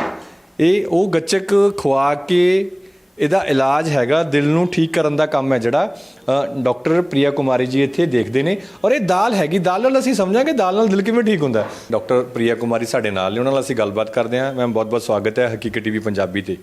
ਇਹ ਉਹ ਗੱਚਕ ਖਵਾ ਕੇ ਇਹਦਾ ਇਲਾਜ ਹੈਗਾ ਦਿਲ ਨੂੰ ਠੀਕ ਕਰਨ ਦਾ ਕੰਮ ਹੈ ਜਿਹੜਾ ਅ, ਡਾਕਟਰ ਪ੍ਰਿਆ ਕੁਮਾਰੀ ਜੀ ਇੱਥੇ ਦੇਖਦੇ ਨੇ। ਔਰ ਇਹ ਦਾਲ ਹੈਗੀ ਦਾਲ ਨਾਲ ਅਸੀਂ ਸਮਝਾਂਗੇ ਦਾਲ ਨਾਲ ਦਿਲ ਕਿਵੇਂ ਠੀਕ ਹੁੰਦਾ। ਡਾਕਟਰ ਪ੍ਰਿਆ ਕੁਮਾਰੀ ਸਾਡੇ ਨਾਲ ਨੇ ਉਹਨਾਂ ਨਾਲ ਅਸੀਂ ਗੱਲਬਾਤ ਕਰਦੇ ਹਾਂ। ਮੈਮ ਬਹੁਤ ਬਹੁਤ ਸਵਾਗਤ ਹੈ ਹਕੀਕਤ ਟੀਵੀ ਪੰਜਾਬੀ ਤੇ।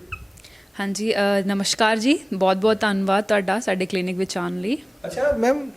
ਹਾਂਜੀ ਨਮਸਕਾਰ ਜੀ। ਬਹੁਤ ਬਹੁਤ ਧੰਨਵਾਦ ਤੁਹਾਡਾ ਸਾਡੇ ਕਲੀਨਿਕ ਵਿੱਚ ਆਉਣ ਲਈ। ਅੱਛਾ ਮੈਮ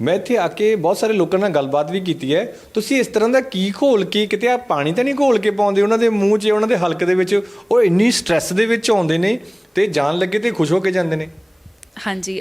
ਮੈਂ ਇੱਥੇ ਆ ਕੇ ਬਹੁਤ ਸਾਰੇ ਲੋਕਾਂ ਨਾਲ ਗੱਲਬਾਤ ਵੀ ਕੀਤੀ ਹੈ। ਤੁਸੀਂ ਇਸ ਤਰ੍ਹਾਂ ਦਾ ਕੀ ਘੋਲ ਕੇ ਕਿਤੇ ਆ ਪਾਣੀ ਤਾਂ ਨਹੀਂ ਘੋਲ ਕੇ ਪਾਉਂਦੇ? ਉਹਨਾਂ ਦੇ ਮੂੰਹ 'ਚ ਉਹਨਾਂ ਦੇ ਹਲਕ ਦੇ ਵਿੱਚ ਉਹ ਇੰਨੀ ਸਟ੍ਰੈਸ ਦੇ ਵਿੱਚ ਆਉਂਦੇ ਨੇ ਤੇ ਜਾਣ ਲੱਗੇ ਤੇ ਖੁਸ਼ ਹੋ ਕੇ ਜਾਂਦੇ ਨੇ। ਹਾਂਜੀ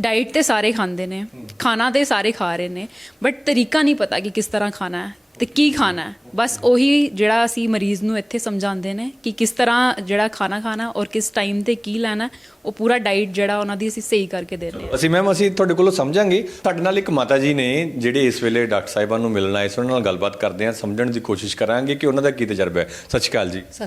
ਡਾਈਟ ਤੇ ਸਾਰੇ ਖਾਂਦੇ ਨੇ। ਖਾਣਾ ਤੇ ਸਾਰੇ ਖਾ ਰਹੇ ਨੇ। ਬਟ ਤਰੀਕਾ ਨਹੀਂ ਪਤਾ ਕਿ ਕਿਸ ਤਰ੍ਹਾਂ ਖਾਣਾ ਹੈ। ਤੇ ਕੀ ਖਾਣਾ ਹੈ? ਬਸ ਉਹੀ ਜਿਹੜਾ ਅਸੀਂ ਮਰੀਜ਼ ਨੂੰ ਇੱਥੇ ਸਮਝਾਉਂਦੇ ਨੇ ਕਿ ਕਿਸ ਤਰ੍ਹਾਂ ਜਿਹੜਾ ਖਾਣਾ ਖਾਣਾ ਔਰ ਕਿਸ ਟਾਈਮ ਤੇ ਕੀ ਲੈਣਾ ਉਹ ਪੂਰਾ ਡਾਈਟ ਜਿਹੜਾ ਉਹਨਾਂ ਦੀ ਅਸੀਂ ਸਹੀ ਕਰਕੇ ਦੇ ਰਹੇ ਹਾਂ। ਅਸੀਂ ਮੈਮ ਅਸੀਂ ਤੁਹਾਡੇ ਕੋਲੋਂ ਸਮਝਾਂਗੇ। ਤੁਹਾਡੇ ਨਾਲ ਇੱਕ ਮਾਤਾ ਜੀ ਨੇ ਜਿਹੜੇ ਇਸ ਵੇਲੇ ਡਾਕਟਰ ਸਾਹਿਬਾਨ ਨੂੰ ਮਿਲਣ ਆਏ ਸੀ ਉਹਨਾਂ ਨਾਲ ਗੱਲਬਾਤ ਕਰਦੇ ਹਾਂ ਸਮਝਣ ਦੀ ਕੋਸ਼ਿਸ਼ ਕਰਾਂਗੇ ਕਿ ਉਹਨਾਂ ਦਾ ਕੀ ਤਜਰਬਾ ਹੈ। ਸਤਿ ਸ਼੍ਰੀ ਅਕਾਲ ਜੀ। ਸਤਿ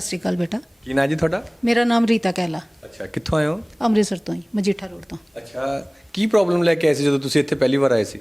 ਸ਼੍ਰੀ ਅਕਾਲ ਬੇਟਾ। ਕੀ ਨਾਂ ਜੀ ਤੁਹਾਡਾ? ਮੇਰਾ ਨਾਮ ਰੀਤਾ ਕਹਿਲਾ ਅੱਛਾ ਕਿੱਥੋਂ ਆਏ ਹੋ? ਅੰਮ੍ਰਿਤਸਰ ਤੋਂ ਹੀ ਮਜੀਠਾ ਰੋਡ ਤੋਂ। ਅੱਛਾ ਕੀ ਪ੍ਰੋਬਲਮ ਲੈ ਕੇ ਆਏ ਸੀ ਜਦੋਂ ਤੁਸੀਂ ਇੱਥੇ ਪਹਿਲੀ ਵਾਰ ਆਏ ਸੀ?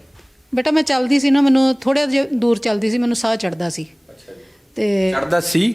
ਬੇਟਾ ਮੈਂ ਚੱਲਦੀ ਸੀ ਨਾ ਮੈਨੂੰ ਥੋੜਾ ਜਿਹਾ ਦੂਰ ਚੱਲਦੀ ਸੀ ਮੈਨੂੰ ਸਾਹ ਚੜਦਾ ਸੀ। ਅੱਛਾ ਜੀ। ਤੇ ਚੜਦਾ ਸੀ?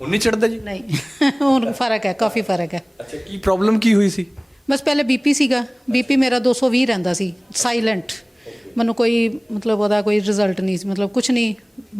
ਹੁਣ ਨਹੀਂ ਚੜਦਾ ਜੀ? ਨਹੀਂ ਹੁਣ ਫ਼ਰਕ ਹੈ ਕਾਫੀ ਫ਼ਰਕ ਹੈ। ਅੱਛਾ ਕੀ ਪ੍ਰੋਬਲਮ ਕੀ ਹੋਈ ਸੀ? ਬਸ ਪਹਿਲੇ ਬੀਪੀ ਸੀਗਾ ਬੀਪੀ ਮੇਰਾ 220 ਰਹਿੰਦਾ ਸੀ ਸਾਇਲੈਂਟ ਮੈਨੂੰ ਕੋਈ ਮਤਲਬ ਉਹਦਾ ਕੋਈ ਰਿਜ਼ਲਟ ਨਹੀਂ ਸੀ ਮਤਲਬ ਕੁਝ ਨਹੀਂ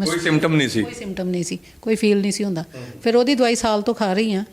ਕੋਈ ਸਿੰਪਟਮ ਨਹੀਂ ਸੀ? ਕੋਈ ਸਿੰਪਟਮ ਨਹੀਂ ਸੀ ਕੋਈ ਫੀਲ ਨਹੀਂ ਸੀ ਹੁੰਦਾ। ਫਿਰ ਉਹਦੀ ਦਵਾਈ ਸਾਲ ਤੋਂ ਖਾ ਰਹੀ ਆ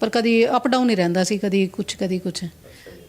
ਪਰ ਕਦੀ ਅਪ ਡਾਊਨ ਹੀ ਰਹਿੰਦਾ ਸੀ ਕਦੀ ਕੁਝ ਕਦੀ ਕੁਝ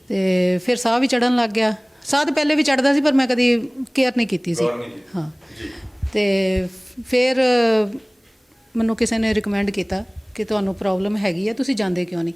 ਤੇ ਫਿਰ ਸਾਹ ਵੀ ਚੜਨ ਲੱਗ ਗਿਆ। ਸਾਹ ਤਾਂ ਪਹਿਲੇ ਵੀ ਚੜਦਾ ਸੀ ਪਰ ਮੈਂ ਕਦੀ ਕੇਅਰ ਨਹੀਂ ਕੀਤੀ ਸੀ। ਹਾਂ। ਤੇ ਫਿਰ ਮੈਨੂੰ ਕਿਸੇ ਨੇ ਰეკਮੈਂਡ ਕੀਤਾ ਕਿ ਤੁਹਾਨੂੰ ਪ੍ਰੋਬਲਮ ਹੈਗੀ ਆ ਤੁਸੀਂ ਜਾਂਦੇ ਕਿਉਂ ਨਹੀਂ?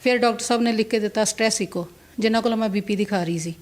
ਫਿਰ ਡਾਕਟਰ ਸਾਹਿਬ ਨੇ ਲਿਖ ਕੇ ਦਿੱਤਾ ਸਟ੍ਰੈਸ ਇਕੋ ਜਿਨ੍ਹਾਂ ਕੋਲ ਮੈਂ ਬੀਪੀ ਦੀ ਖਾ ਰਹੀ ਸੀ।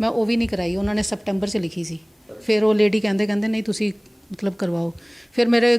ਮੈਂ ਉਹ ਵੀ ਨਹੀਂ ਕਰਾਈ ਉਹਨਾਂ ਨੇ ਸਪਟੈਂਬਰ 'ਚ ਲਿਖੀ ਸੀ। ਫਿਰ ਉਹ ਲੇਡੀ ਕਹਿੰਦੇ ਕਹਿੰਦੇ ਨਹੀਂ ਤੁਸੀਂ ਮਤਲਬ ਕਰਵਾਓ। ਫਿਰ ਮੇਰੇ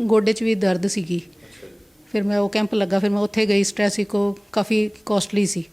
ਗੋਡੇ 'ਚ ਵੀ ਦਰਦ ਸੀਗੀ। ਫਿਰ ਮੈਂ ਉਹ ਕੈਂਪ ਲੱਗਾ ਫਿਰ ਮੈਂ ਉੱਥੇ ਗਈ ਸਟ੍ਰੈਸ ਇਕੋ ਕਾਫੀ ਕਾਸਟਲੀ ਸੀ।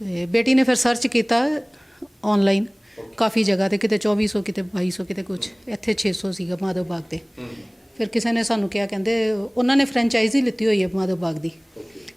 ਤੇ ਬੇਟੀ ਨੇ ਫਿਰ ਸਰਚ ਕੀਤਾ ਆਨਲਾਈਨ ਕਾਫੀ ਜਗ੍ਹਾ ਤੇ ਕਿਤੇ 2400 ਕਿਤੇ 2200 ਕਿਤੇ ਕੁਝ ਇੱਥੇ 600 ਸੀਗਾ ਮਾਧਵ ਬਾਗ ਤੇ। ਫਿਰ ਕਿਸੇ ਨੇ ਸਾਨੂੰ ਕਿਹਾ ਕਹਿੰਦੇ ਉਹਨਾਂ ਨੇ ਫਰੈਂਚਾਈਜ਼ੀ ਲਿੱਤੀ ਹੋਈ ਹੈ ਮਾਧਵ ਬਾਗ ਦੀ।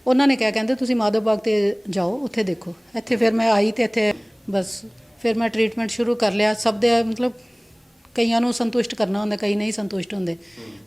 ਉਹਨਾਂ ਨੇ ਕਿਹਾ ਕਹਿੰਦੇ ਤੁਸੀਂ ਮਾਧਵ ਬਾਗ ਤੇ ਜਾਓ ਉੱਥੇ ਦੇਖੋ। ਇੱਥੇ ਫਿਰ ਮੈਂ ਆਈ ਤੇ ਇੱਥੇ ਬਸ ਫਿਰ ਮੈਂ ਟ੍ਰੀਟਮੈਂਟ ਸ਼ੁਰੂ ਕਰ ਲਿਆ। ਸਭ ਦੇ ਮਤਲਬ ਕਈਆਂ ਨੂੰ ਸੰਤੁਸ਼ਟ ਕਰਨਾ ਹੁੰਦਾ ਕਈ ਨਹੀਂ ਸੰਤੁਸ਼ਟ ਹੁੰਦੇ।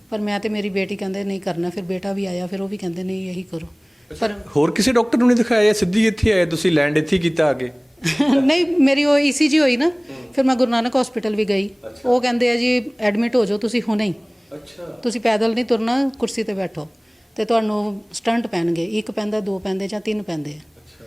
ਪਰ ਮੈਂ ਤੇ ਮੇਰੀ ਬੇਟੀ ਕਹਿੰਦੇ ਨਹੀਂ ਕਰਨਾ। ਫਿਰ ਬੇਟਾ ਵੀ ਆਇਆ ਫਿਰ ਉਹ ਵੀ ਕਹਿੰਦੇ ਨਹੀਂ ਇਹੀ ਕਰੋ। ਪਰ ਹੋਰ ਕਿਸੇ ਡਾਕਟਰ ਨੂੰ ਨਹੀਂ ਦਿਖਾਇਆ? ਸਿੱਧੀ ਇੱਥੇ ਆਏ ਤੁਸੀਂ ਲੈਂਡ ਇੱਥੇ ਕੀਤਾ ਆ ਕੇ ਨਹੀਂ ਮੇਰੀ ਉਹ ਈਸੀਜੀ ਹੋਈ ਨਾ ਫਿਰ ਮੈਂ ਗੁਰੂ ਨਾਨਕ ਹਸਪੀਟਲ ਵੀ ਗਈ। ਉਹ ਕਹਿੰਦੇ ਆ ਜੀ ਐਡਮਿਟ ਹੋ ਜਾਓ ਤੁਸੀਂ ਹੁਣੇ ਹੀ। ਅੱਛਾ। ਤੁਸੀਂ ਪੈਦਲ ਨਹੀਂ ਤੁਰਨਾ ਕੁਰਸੀ ਤੇ ਬੈਠੋ। ਤੇ ਤੁਹਾਨੂੰ ਸਟੰਟ ਪੈਣਗੇ। ਇੱਕ ਪੈਂਦਾ ਦੋ ਪੈਂਦੇ ਜਾਂ ਤਿੰਨ ਪੈਂਦੇ ਆ।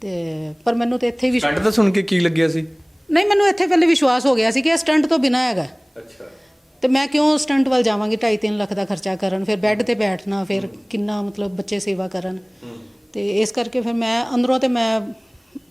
ਤੇ ਪਰ ਮੈਨੂੰ ਤੇ ਇੱਥੇ ਹੀ ਵਿਸ਼ ਕੱਟ ਤਾਂ ਸੁਣ ਕੇ ਕੀ ਲੱਗਿਆ ਸੀ? ਨਹੀਂ ਮੈਨੂੰ ਇੱਥੇ ਪਹਿਲੇ ਵਿਸ਼ਵਾਸ ਹੋ ਗਿਆ ਸੀ ਕਿ ਇਹ ਸਟੰਟ ਤੋਂ ਬਿਨਾ ਹੈਗਾ। ਅੱਛਾ। ਤੇ ਮੈਂ ਕਿਉਂ ਸਟੰਟ ਵੱਲ ਜਾਵਾਂਗੀ? 2.5 ਲੱਖ ਦਾ ਖਰਚਾ ਕਰਨ ਫਿਰ ਬੈੱਡ ਤੇ ਬੈਠਣਾ ਫਿਰ ਕਿੰਨਾ ਮਤਲਬ ਬੱਚੇ ਸੇਵਾ ਕਰਨ। ਤੇ ਇਸ ਕਰਕੇ ਫਿਰ ਮੈਂ ਅੰਦਰੋਂ ਤੇ ਮੈਂ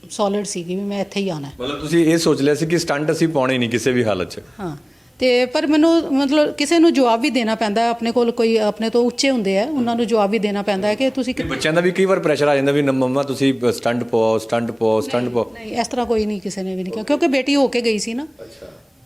ਸੋਲਿਡ ਸੀਗੀ ਵੀ ਮੈਂ ਇੱਥੇ ਹੀ ਆਣਾ ਮਤਲਬ ਤੁਸੀਂ ਇਹ ਸੋਚ ਲਿਆ ਸੀ ਕਿ ਸਟੰਟ ਅਸੀਂ ਪਾਉਣੇ ਨਹੀਂ ਕਿਸੇ ਵੀ ਹਾਲਤ 'ਚ। ਹਾਂ ਤੇ ਪਰ ਮੈਨੂੰ ਮਤਲਬ ਕਿਸੇ ਨੂੰ ਜਵਾਬ ਵੀ ਦੇਣਾ ਪੈਂਦਾ ਆਪਣੇ ਕੋਲ ਕੋਈ ਆਪਣੇ ਤੋਂ ਉੱਚੇ ਹੁੰਦੇ ਆ ਉਹਨਾਂ ਨੂੰ ਜਵਾਬ ਵੀ ਦੇਣਾ ਪੈਂਦਾ ਹੈ ਕਿ ਤੁਸੀਂ ਕਿ- ਬੱਚਿਆਂ ਦਾ ਵੀ ਕਈ ਵਾਰ ਪ੍ਰੈਸ਼ਰ ਆ ਜਾਂਦਾ ਵੀ ਨ- ਮੰਮਾ ਤੁਸੀਂ ਸਟੰਟ ਪਾਓ ਸਟੰਟ ਪਾਓ ਸਟੰਟ ਪਾਓ ਨਹੀਂ ਇਸ ਤਰ੍ਹਾਂ ਕੋਈ ਨਹੀਂ ਕਿਸੇ ਨੇ ਵੀ ਨਹੀਂ ਕਿਹਾ। ਕਿਉਂਕਿ ਬੇਟੀ ਹੋ ਕੇ ਗਈ ਸੀ ਨਾ।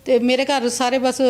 ਤੇ ਮੇਰੇ ਘਰ ਸਾਰੇ ਬਸ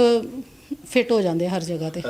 ਫਿੱਟ ਹੋ ਜਾਂਦੇ ਹਰ ਜਗ੍ਹਾ ਤੇ।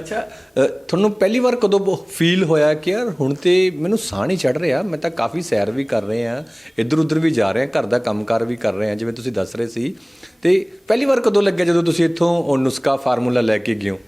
ਅੱਛਾ ਤੁਹਾਨੂੰ ਪਹਿਲੀ ਵਾਰ ਕਦੋਂ ਫੀਲ ਹੋਇਆ ਕਿ ਯਾਰ ਹੁਣ ਤੇ ਮੈਨੂੰ ਸਾਹ ਨਹੀਂ ਚੜ ਰਿਹਾ, ਮੈਂ ਤਾਂ ਕਾਫੀ ਸੈਰ ਵੀ ਕਰ ਰਹੇ ਆ ਇੱਧਰ ਉੱਧਰ ਵੀ ਜਾ ਰਹੇ ਆ ਘਰ ਦਾ ਕੰਮਕਾਰ ਵੀ ਕਰ ਰਹੇ ਆ ਜਿਵੇਂ ਤੁਸੀਂ ਦੱਸ ਰਹੇ ਸੀ। ਤੇ ਪਹਿਲੀ ਵਾਰ ਕਦੋਂ ਲੱਗਿਆ ਜਦੋਂ ਤੁਸੀਂ ਇੱਥੋਂ ਉਹ ਨੁਸਖਾ ਫਾਰਮੂਲਾ ਲੈ ਕੇ ਗਏ ਹੋ?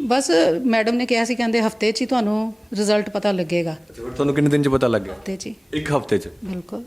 ਬਸ ਮੈਡਮ ਨੇ ਕਿਹਾ ਸੀ ਕਹਿੰਦੇ ਹਫ਼ਤੇ 'ਚ ਹੀ ਤੁਹਾਨੂੰ ਰਿਜ਼ਲਟ ਪਤਾ ਲੱਗੇਗਾ। ਅੱਛਾ ਫਿਰ ਤੁਹਾਨੂੰ ਕਿੰਨੇ ਦਿਨ ਚ ਪਤਾ ਲੱਗਿਆ? ਹਫ਼ਤੇ 'ਚ ਹੀ। ਇੱਕ ਹਫ਼ਤੇ ਚ? ਬਿਲਕੁਲ।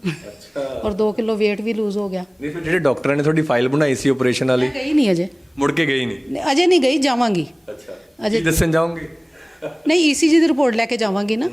ਔਰ 2 ਕਿਲੋ weight ਵੀ ਲੂਜ਼ ਹੋ ਗਿਆ। ਨਹੀਂ ਫਿਰ ਜਿਹੜੇ ਡਾਕਟਰਾਂ ਨੇ ਤੁਹਾਡੀ ਫਾਈਲ ਬਣਾਈ ਸੀ ਆਪਰੇਸ਼ਨ ਵਾਲੀ? ਮੈਂ ਗਈ ਨਹੀਂ ਅਜੇ। ਮੁੜ ਕੇ ਗਈ ਨਹੀਂ? ਨਹੀਂ, ਅਜੇ ਨਹੀਂ ਗਈ ਜਾਵਾਂਗੀ। ਅੱਛਾ। ਅਜੇ ਕੀ ਦੱਸਣ ਜਾਓਗੇ? ਨਹੀਂ ਈਸੀਜੀ ਦੀ ਰਿਪੋਰਟ ਲੈ ਕੇ ਜਾਵਾਂਗੀ ਨਾ।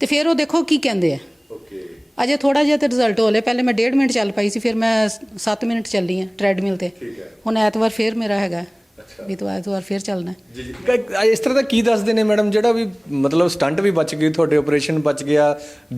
ਤੇ ਫਿਰ ਉਹ ਦੇਖੋ ਕੀ ਕਹਿੰਦੇ ਆ। ਓਕੇ। ਅਜੇ ਥੋੜਾ ਜਿਹਾ ਤੇ ਰਿਜ਼ਲਟ ਹੋ ਲਿਆ ਪਹਿਲੇ ਮੈਂ 1.5 ਮਿੰਟ ਚੱਲ ਪਾਈ ਸੀ ਫਿਰ ਮੈਂ 7 ਮਿੰਟ ਚੱਲੀ ਆ ਟ੍ਰੈਡਮਿਲ ਤੇ। ਠੀਕ ਹੈ। ਹੁਣ ਐਤਵਾਰ ਫਿਰ ਮੇਰਾ ਹੈਗਾ। ਵੀ ਤੂੰ ਅੱਜ ਤੋਂ ਵਾਰ ਫੇਰ ਚੱਲਣਾ। ਜੀ ਜੀ। ਇਸ ਤਰ੍ਹਾਂ ਦਾ ਕੀ ਦੱਸਦੇ ਨੇ ਮੈਡਮ? ਜਿਹੜਾ ਵੀ ਮਤਲਬ ਸਟੰਟ ਵੀ ਬਚ ਗਈ ਤੁਹਾਡੇ ਆਪਰੇਸ਼ਨ ਬਚ ਗਿਆ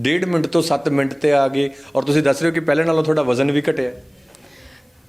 1.5 ਮਿੰਟ ਤੋਂ 7 ਮਿੰਟ ਤੇ ਆ ਗਏ ਔਰ ਤੁਸੀਂ ਦੱਸ ਰਹੇ ਹੋ ਕਿ ਪਹਿਲੇ ਨਾਲੋਂ ਤੁਹਾਡਾ ਵਜ਼ਨ ਵੀ ਘਟਿਆ।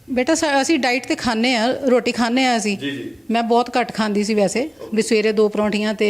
ਬੇਟਾ ਅਸੀਂ ਡਾਈਟ ਤੇ ਖਾਂਦੇ ਆ ਰੋਟੀ ਖਾਂਦੇ ਆ ਅਸੀਂ। ਜੀ, ਜੀ। ਮੈਂ ਬਹੁਤ ਘੱਟ ਖਾਂਦੀ ਸੀ ਵੈਸੇ ਵੀ ਸਵੇਰੇ ਦੋ ਪਰੌਂਠੀਆਂ ਤੇ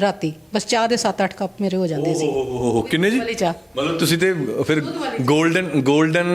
ਰਾਤੀ। ਬਸ ਚਾਹ ਦੇ 7-8 ਕੱਪ ਮੇਰੇ ਹੋ ਜਾਂਦੇ ਸੀ। ਓਹ ਕਿੰਨੇ ਜੀ? ਮਤਲਬ ਤੁਸੀਂ ਤੇ ਫਿਰ 골ਡਨ 골ਡਨ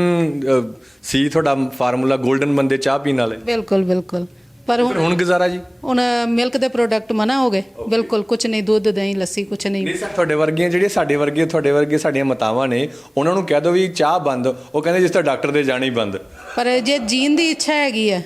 ਸੀ ਤੁਹਾਡਾ ਫਾਰਮੂਲਾ 골ਡਨ ਬੰਦੇ ਚਾਹ ਪੀਣ ਵਾਲੇ। ਬਿਲਕੁਲ ਬਿਲਕੁਲ। ਪਰ ਫਿਰ ਹੁਣ ਹੁਣ ਗੁਜ਼ਾਰਾ ਜੀ? ਹੁਣ ਮਿਲਕ ਦੇ ਪ੍ਰੋਡਕਟ ਮਨਾ ਹੋ ਗਏ। ਬਿਲਕੁਲ ਕੁਝ ਨਹੀਂ ਦੁੱਧ ਦਹੀਂ ਲੱਸੀ ਕੁਝ ਨਹੀਂ। ਨਹੀਂ ਸਰ ਤੁਹਾਡੇ ਵਰਗੀਆਂ ਜਿਹੜੀਆਂ ਸਾਡੇ ਵਰਗੀਆਂ ਤੁਹਾਡੇ ਵਰਗੇ ਸਾਡੀਆਂ ਮਾਤਾਵਾਂ ਨੇ ਉਹਨਾਂ ਨੂੰ ਕਹਿ ਦਿਓ ਵੀ ਚਾਹ ਬੰਦ ਉਹ ਕਹਿੰਦੇ ਜਿਸ ਤਾਂ ਡਾਕਟਰ ਦੇ ਜਾਣੀ ਬੰਦ। ਪਰ ਜੇ ਜੀਣ ਦੀ ਇੱਛਾ ਹੈਗੀ ਹੈ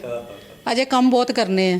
ਅਜੇ ਕੰਮ ਬਹੁਤ ਕਰਨੇ ਆ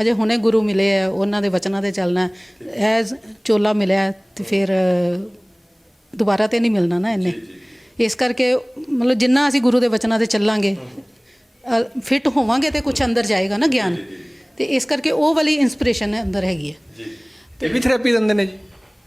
ਅਜੇ ਹੁਣੇ ਗੁਰੂ ਮਿਲੇ ਆ ਉਹਨਾਂ ਦੇ ਵਚਨਾਂ ਤੇ ਚੱਲਣਾ ਐ ਚੋਲਾ ਮਿਲਿਆ ਤੇ ਫਿਰ ਦੁਬਾਰਾ ਤੇ ਨਹੀਂ ਮਿਲਣਾ ਨਾ ਇਹਨੇ। ਇਸ ਕਰਕੇ ਮਤਲਬ ਜਿੰਨਾ ਅਸੀਂ ਗੁਰੂ ਦੇ ਵਚਨਾਂ ਤੇ ਚੱਲਾਂਗੇ ਫਿੱਟ ਹੋਵਾਂਗੇ ਤੇ ਕੁਝ ਅੰਦਰ ਜਾਏਗਾ ਨਾ ਗਿਆਨ। ਤੇ ਇਸ ਕਰਕੇ ਉਹ ਵਾਲੀ ਇਨਸਪੀਰੇਸ਼ਨ ਅੰਦਰ ਹੈਗੀ ਹੈ। ਇਹ ਵੀ ਥੈਰੇਪੀ ਦਿੰਦੇ ਨੇ ਜੀ?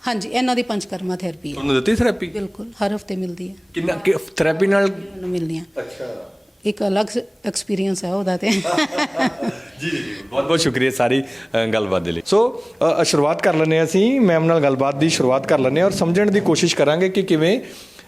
ਹਾਂਜੀ ਇਹਨਾਂ ਦੀ ਪੰਚਕਰਮਾ ਥੈਰੇਪੀ ਹੈ। ਤੁਹਾਨੂੰ ਦਿੱਤੀ ਥੈਰੇਪੀ ਬਿਲਕੁਲ ਹਰ ਹਫ਼ਤੇ ਮਿਲਦੀ ਹੈ। ਕਿੰਨਾ ਥੈਰੇਪੀ ਨਾਲ ਮੈਨੂੰ ਮਿਲਦੀਆਂ। ਅੱਛਾ। ਇੱਕ ਅਲੱਗ ਐਕਸਪੀਰੀਅੰਸ ਹੈ ਉਹਦਾ ਤੇ। ਜੀ ਜੀ ਜੀ ਬਹੁਤ ਬਹੁਤ ਸ਼ੁਕਰੀਆ ਸਾਰੀ ਅ, ਗੱਲਬਾਤ ਦੇ ਲਈ। ਸੋ ਅ, ਸ਼ੁਰੂਆਤ ਕਰ ਲੈਂਦੇ ਹਾਂ ਅਸੀਂ ਮੈਮ ਨਾਲ ਗੱਲਬਾਤ ਦੀ ਸ਼ੁਰੂਆਤ ਕਰ ਲੈਂਦੇ ਹਾਂ ਔਰ ਸਮਝਣ ਦੀ ਕੋਸ਼ਿਸ਼ ਕਰਾਂਗੇ ਕਿ ਕਿਵੇਂ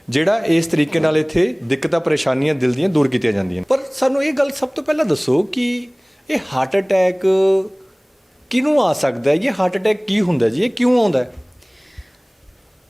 ਜਿਹੜਾ ਇਸ ਤਰੀਕੇ ਨਾਲ ਇੱਥੇ ਦਿੱਕਤਾਂ ਪਰੇਸ਼ਾਨੀਆਂ ਦਿਲ ਦੀਆਂ ਦੂਰ ਕੀਤੀਆਂ ਜਾਂਦੀਆਂ ਪਰ ਸਾਨੂੰ ਇਹ ਗੱਲ ਸਭ ਤੋਂ ਪਹਿਲਾਂ ਦੱਸੋ ਕਿ ਇਹ ਹਾਰਟ ਅਟੈਕ ਕਿਹਨੂੰ ਆ ਸਕਦਾ ਹੈ? ਇਹ ਹਾਰਟ ਅਟੈਕ ਕੀ ਹੁੰਦਾ ਜੀ? ਇਹ ਕਿਉਂ ਆਉਂਦਾ ਹੈ?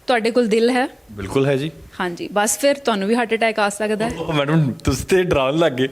ਤੁਹਾਡੇ ਕੋਲ ਦਿਲ ਹੈ? ਬਿਲਕੁਲ ਹੈ ਜੀ। ਹਾਂਜੀ ਬਸ ਫਿਰ ਤੁਹਾਨੂੰ ਵੀ ਹਾਰਟ ਅਟੈਕ ਆ ਸਕਦਾ ਹੈ। ਮੈਡਮ ਤੁਸੀਂ ਤੇ ਡਰਾਉਣ ਲੱਗ ਗਏ।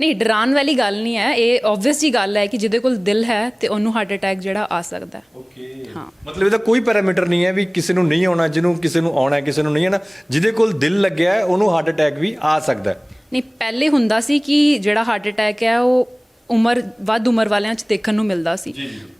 ਨਹੀਂ ਡਰਾਉਣ ਵਾਲੀ ਗੱਲ ਨਹੀਂ ਹੈ। ਇਹ ਆਬਵੀਅਸ ਜੀ ਗੱਲ ਹੈ ਕਿ ਜਿਹਦੇ ਕੋਲ ਦਿਲ ਹੈ ਤੇ ਉਹਨੂੰ ਹਾਰਟ ਅਟੈਕ ਜਿਹੜਾ ਆ ਸਕਦਾ ਹੈ। ਓਕੇ ਹਾਂ। ਮਤਲਬ ਇਹਦਾ ਕੋਈ ਪੈਰਾਮੀਟਰ ਨਹੀਂ ਹੈ ਵੀ ਕਿਸੇ ਨੂੰ ਨਹੀਂ ਆਉਣਾ ਜਿਹਨੂੰ ਕਿਸੇ ਨੂੰ ਆਉਣਾ ਹੈ ਕਿਸੇ ਨੂੰ ਨਹੀਂ ਆਉਣਾ। ਜਿਹਦੇ ਕੋਲ ਦਿਲ ਲੱਗਿਆ ਹੈ ਉਹਨੂੰ ਹਾਰਟ ਅਟੈਕ ਵੀ ਆ ਸਕਦਾ ਹੈ। ਨਹੀਂ ਪਹਿਲੇ ਹੁੰਦਾ ਸੀ ਕਿ ਜਿਹੜਾ ਹਾਰਟ ਅਟੈਕ ਹੈ ਉਹ ਉਮਰ ਵੱਧ ਉਮਰ ਵਾਲਿਆਂ 'ਚ ਦੇਖਣ ਨੂੰ ਮਿਲਦਾ ਸੀ।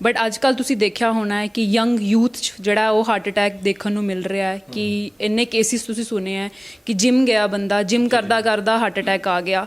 ਬਟ ਅੱਜ ਕੱਲ ਤੁਸੀਂ ਦੇਖਿਆ ਹੋਣਾ ਹੈ ਕਿ ਯੰਗ ਯੂਥ 'ਚ ਜਿਹੜਾ ਉਹ ਹਾਰਟ ਅਟੈਕ ਦੇਖਣ ਨੂੰ ਮਿਲ ਰਿਹਾ ਹੈ ਕਿ ਇੰਨੇ ਕੇਸਿਸ ਤੁਸੀਂ ਸੁਣੇ ਹੈ ਕਿ ਜਿਮ ਗਿਆ ਬੰਦਾ ਜਿਮ ਕਰਦਾ ਕਰਦਾ ਹਾਰਟ ਅਟੈਕ ਆ ਗਿਆ।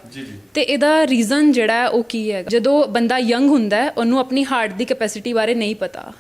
ਤੇ ਇਹਦਾ ਰੀਜ਼ਨ ਜਿਹੜਾ ਹੈ ਉਹ ਕੀ ਹੈ? ਜਦੋਂ ਬੰਦਾ ਯੰਗ ਹੁੰਦਾ ਹੈ ਉਹਨੂੰ ਆਪਣੀ ਹਾਰਟ ਦੀ ਕੈਪੈਸਿਟੀ ਬਾਰੇ ਨਹੀਂ ਪਤਾ।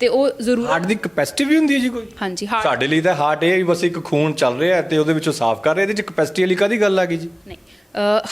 ਤੇ ਉਹ ਜ਼ਰੂਰ ਹਾਰਟ ਦੀ ਕੈਪੈਸਿਟੀ ਵੀ ਹੁੰਦੀ ਹੈ ਜੀ ਕੋਈ? ਹਾਂਜੀ ਹਾਰਟ ਸਾਡੇ ਲਈ ਤਾਂ ਹਾਰਟ ਇਹ ਬਸ ਇੱਕ ਖੂਨ ਚੱਲ ਰਿਹਾ ਹੈ ਤੇ ਉਹਦੇ ਵਿੱਚੋਂ ਸਾਫ਼ ਕਰ ਰਿਹਾ ਇਹਦੇ ਚ ਕੈਪੈਸਿਟੀ ਵਾਲੀ ਕਾਦੀ ਗੱਲ ਆ ਗਈ ਜੀ? ਨਹੀਂ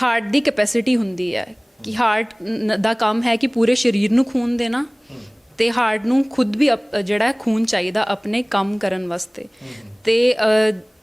ਹਾਰਟ ਦੀ ਕੈਪੈਸਿਟੀ ਹੁੰਦੀ ਹੈ ਕਿ ਹਾਰਟ ਦਾ ਕੰਮ ਹੈ ਕਿ ਪੂਰੇ ਸਰੀਰ ਨੂੰ ਖੂਨ ਦੇਣਾ ਤੇ ਹਾਰਟ ਨੂੰ ਖੁਦ ਵੀ ਜਿਹੜਾ ਖੂਨ ਚਾਹੀਦਾ ਆਪਣੇ ਕੰਮ ਕਰਨ ਵਾਸਤੇ। ਤੇ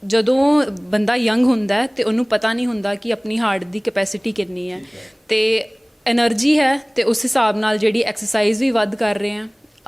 ਜਦੋਂ ਬੰਦਾ ਯੰਗ ਹੁੰਦਾ ਤੇ ਉਹਨੂੰ ਪਤਾ ਨਹੀਂ ਹੁੰਦਾ ਕਿ ਆਪਣੀ ਹਾਰਟ ਦੀ ਕੈਪੈਸਿਟੀ ਕਿੰਨੀ ਹੈ। ਤੇ એનર્ਜੀ ਹੈ ਤੇ ਉਸ ਹਿਸਾਬ ਨਾਲ ਜਿਹੜੀ ਐਕਸਰਸਾਈਜ਼ ਵੀ ਵੱਧ ਕਰ ਰਹੇ ਆ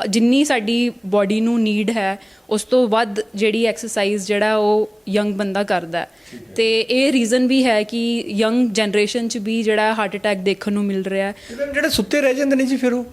ਜਿੰਨੀ ਸਾਡੀ ਬਾਡੀ ਨੂੰ ਨੀਡ ਹੈ ਉਸ ਤੋਂ ਵੱਧ ਜਿਹੜੀ ਐਕਸਰਸਾਈਜ਼ ਜਿਹੜਾ ਉਹ ਯੰਗ ਬੰਦਾ ਕਰਦਾ ਤੇ ਇਹ ਰੀਜ਼ਨ ਵੀ ਹੈ ਕਿ ਯੰਗ ਜਨਰੇਸ਼ਨ 'ਚ ਵੀ ਜਿਹੜਾ ਹਾਰਟ ਅਟੈਕ ਦੇਖਣ ਨੂੰ ਮਿਲ ਰਿਹਾ ਹੈ। ਜਿਹੜੇ ਸੁੱਤੇ ਰਹਿ ਜਾਂਦੇ ਨੇ ਜੀ ਫਿਰ ਉਹ।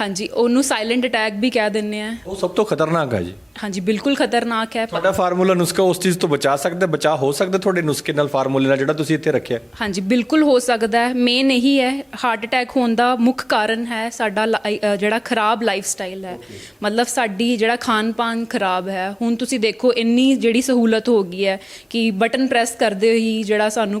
ਹਾਂਜੀ ਉਹਨੂੰ ਸਾਇਲੈਂਟ ਅਟੈਕ ਵੀ ਕਹਿ ਦਿੰਦੇ ਆ। ਉਹ ਸਭ ਤੋਂ ਖਤਰਨਾਕ ਹੈ ਜੀ। ਹਾਂਜੀ ਬਿਲਕੁਲ ਖਤਰਨਾਕ ਹੈ। ਤੁਹਾਡਾ ਫਾਰਮੂਲਾ ਨੁਸਖਾ ਉਸ ਚੀਜ਼ ਤੋਂ ਬਚਾ ਸਕਦਾ ਬਚਾ ਹੋ ਸਕਦਾ ਤੁਹਾਡੇ ਨੁਸਖੇ ਨਾਲ ਫਾਰਮੂਲੇ ਨਾਲ ਜਿਹੜਾ ਤੁਸੀਂ ਇੱਥੇ ਰੱਖਿਆ। ਹਾਂਜੀ ਬਿਲਕੁਲ ਹੋ ਸਕਦਾ ਹੈ। ਮੇਨ ਇਹੀ ਹੈ ਹਾਰਟ ਅਟੈਕ ਹੋਣ ਦਾ ਮੁੱਖ ਕਾਰਨ ਹੈ ਸਾਡਾ ਲਾਈ- ਅ, ਜਿਹੜਾ ਖਰਾਬ ਲਾਈਫ ਸਟਾਈਲ ਹੈ ਮਤਲਬ ਸਾਡੀ ਜਿਹੜਾ ਖਾਣ ਪਾਨ ਖਰਾਬ ਹੈ। ਹੁਣ ਤੁਸੀਂ ਦੇਖੋ ਇੰਨੀ ਜਿਹੜੀ ਸਹੂਲਤ ਹੋ ਗਈ ਹੈ ਕਿ ਬਟਨ ਪ੍ਰੈਸ ਕਰਦੇ ਹੀ ਜਿਹੜਾ ਸਾਨੂੰ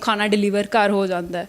ਖਾਣਾ ਡਿਲੀਵਰ ਘਰ ਹੋ ਜਾਂਦਾ ਹੈ।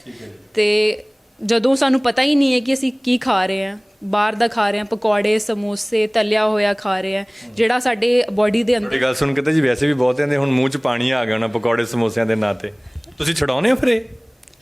ਤੇ ਜਦੋਂ ਸਾਨੂੰ ਪਤਾ ਹੀ ਨਹੀਂ ਹੈ ਕਿ ਅਸੀਂ ਕੀ ਖਾ ਰਹੇ ਹਾਂ ਬਾਹਰ ਦਾ ਖਾ ਰਹੇ ਹਾਂ ਪਕੌੜੇ ਸਮੋਸੇ ਤਲਿਆ ਹੋਇਆ ਖਾ ਰਹੇ ਹਾਂ ਜਿਹੜਾ ਸਾਡੇ ਬਾਡੀ ਦੇ ਅੰਦਰ ਤੁਹਾਡੀ ਗੱਲ ਸੁਣ ਕੇ ਤਾਂ ਜੀ ਵੈਸੇ ਵੀ ਬਹੁਤ ਜਾਂਦੇ ਹੁਣ ਮੂੰਹ 'ਚ ਪਾਣੀ ਆ ਗਿਆ ਹੋਣਾ ਪਕੌੜੇ ਸਮੋਸਿਆਂ ਦੇ ਨਾਂ ਤੇ। ਤੁਸੀਂ ਛਡਾਉਨੇ ਹੋ ਫਿਰ ਇਹ?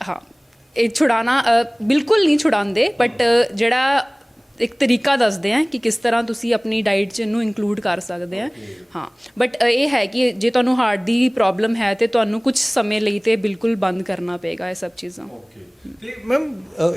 ਹਾਂ ਇਹ ਛੁਡਾਣਾ ਬਿਲਕੁਲ ਨਹੀਂ ਛੁਡਾਉਂਦੇ ਬਟ ਜਿਹੜਾ ਇੱਕ ਤਰੀਕਾ ਦੱਸਦੇ ਆ ਕਿ ਕਿਸ ਤਰ੍ਹਾਂ ਤੁਸੀਂ ਆਪਣੀ ਡਾਈਟ 'ਚ ਇਹਨੂੰ ਇਨਕਲੂਡ ਕਰ ਸਕਦੇ ਆ ਹਾਂ ਬਟ ਇਹ ਹੈ ਕਿ ਜੇ ਤੁਹਾਨੂੰ ਹਾਰਟ ਦੀ ਪ੍ਰੋਬਲਮ ਹੈ ਤੇ ਤੁਹਾਨੂੰ ਕੁਝ ਸਮੇਂ ਲਈ ਤੇ ਬਿਲਕੁਲ ਬੰਦ ਕਰਨਾ ਪਏਗਾ ਇਹ ਸਭ ਚੀਜ਼ਾਂ। ਤੇ ਮੈਮ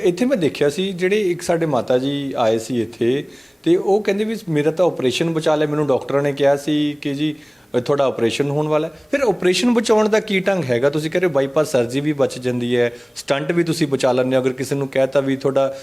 ਇੱਥੇ ਮੈਂ ਦੇਖਿਆ ਸੀ ਜਿਹੜੇ ਇੱਕ ਸਾਡੇ ਮਾਤਾ ਜੀ ਆਏ ਸੀ ਇੱਥੇ ਤੇ ਉਹ ਕਹਿੰਦੇ ਵੀ ਮੇਰਾ ਤਾਂ ਆਪਰੇਸ਼ਨ ਬਚਾ ਲਿਆ। ਮੈਨੂੰ ਡਾਕਟਰਾਂ ਨੇ ਕਿਹਾ ਸੀ ਕਿ ਜੀ ਤੁਹਾਡਾ ਆਪਰੇਸ਼ਨ ਹੋਣ ਵਾਲਾ ਫਿਰ ਆਪਰੇਸ਼ਨ ਬਚਾਉਣ ਦਾ ਕੀ ਢੰਗ ਹੈਗਾ? ਤੁਸੀਂ ਕਹਿੰਦੇ ਬਾਈਪਾਸ ਸਰਜਰੀ ਵੀ ਬਚ ਜਾਂਦੀ ਹੈ ਸਟੰਟ ਵੀ ਤੁਸੀਂ ਬਚਾ ਲੈਂਦੇ ਹੋ। ਅਗਰ ਕਿਸੇ ਨੂੰ ਕਹਿਤਾ ਵੀ ਤੁਹਾਡਾ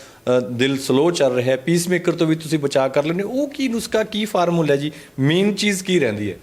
ਦਿਲ ਸਲੋ ਚੱਲ ਰਿਹਾ ਹੈ ਪੀਸਮੇਕਰ ਤੋਂ ਵੀ ਤੁਸੀਂ ਬਚਾ ਕਰ ਲੈਂਦੇ ਹੋ। ਉਹ ਕੀ ਨੁਸਖਾ, ਕੀ ਫਾਰਮੂਲਾ ਜੀ? ਮੇਨ ਚੀਜ਼ ਕੀ ਰਹਿੰਦੀ ਹੈ।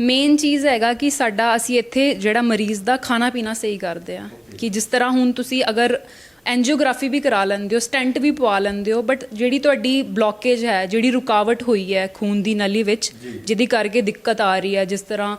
ਮੇਨ ਚੀਜ਼ ਹੈਗਾ ਕਿ ਸਾਡਾ ਅਸੀਂ ਇੱਥੇ ਜਿਹੜਾ ਮਰੀਜ਼ ਦਾ ਖਾਣਾ ਪੀਣਾ ਸਹੀ ਕਰਦੇ ਆ। ਕਿ ਜਿਸ ਤਰ੍ਹਾਂ ਹੁਣ ਤੁਸੀਂ ਅਗਰ ਐਂਜੀਓਗ੍ਰਾਫੀ ਵੀ ਕਰਾ ਲੈਂਦੇ ਹੋ ਸਟੈਂਟ ਵੀ ਪਵਾ ਲੈਂਦੇ ਹੋ ਬਟ ਜਿਹੜੀ ਤੁਹਾਡੀ ਬਲੌਕੇਜ ਹੈ ਜਿਹੜੀ ਰੁਕਾਵਟ ਹੋਈ ਹੈ ਖੂਨ ਦੀ ਨਲੀ ਵਿੱਚ ਜਿਹਦੀ ਕਰਕੇ ਦਿੱਕਤ ਆ ਰਹੀ ਹੈ ਜਿਸ ਤਰ੍ਹਾਂ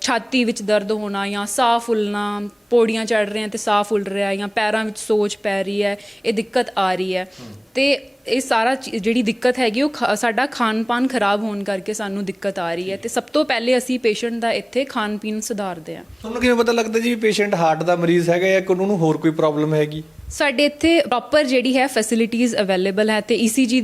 ਛਾਤੀ ਵਿੱਚ ਦਰਦ ਹੋਣਾ ਜਾਂ ਸਾਹ ਫੁੱਲਣਾ ਪੌੜੀਆਂ ਚੜ ਰਹੇ ਆ ਤੇ ਸਾਹ ਫੁੱਲ ਰਿਹਾ ਜਾਂ ਪੈਰਾਂ ਵਿੱਚ ਸੋਜ ਪੈ ਰਹੀ ਹੈ ਇਹ ਦਿੱਕਤ ਆ ਰਹੀ ਹੈ। ਤੇ ਇਹ ਸਾਰਾ ਜਿਹੜੀ ਦਿੱਕਤ ਹੈਗੀ ਉਹ ਸਾਡਾ ਖਾਣ-ਪਾਨ ਖਰਾਬ ਹੋਣ ਕਰਕੇ ਸਾਨੂੰ ਦਿੱਕਤ ਆ ਰਹੀ ਹੈ ਤੇ ਸਭ ਤੋਂ ਪਹਿਲੇ ਅਸੀਂ ਪੇਸ਼ੈਂਟ ਦਾ ਇੱਥੇ ਖਾਣ-ਪੀਣ ਸੁਧਾਰਦੇ ਹਾਂ। ਤੁਹਾਨੂੰ ਕਿਵੇਂ ਪਤਾ ਲੱਗਦਾ ਜੀ ਪੇਸ਼ੈਂਟ ਹਾਰਟ ਦਾ ਮਰੀਜ਼ ਹੈਗਾ ਜਾਂ ਕੋਈ ਉਹਨੂੰ ਹੋਰ ਕੋਈ ਪ੍ਰੋਬਲਮ ਹੈਗੀ? ਸਾਡੇ ਇੱਥੇ ਪ੍ਰੋਪਰ ਜਿਹੜੀ ਹੈ ਫੈਸਿਲਿਟੀਜ਼ ਅਵੇਲੇਬਲ ਹੈ ਤੇ ECG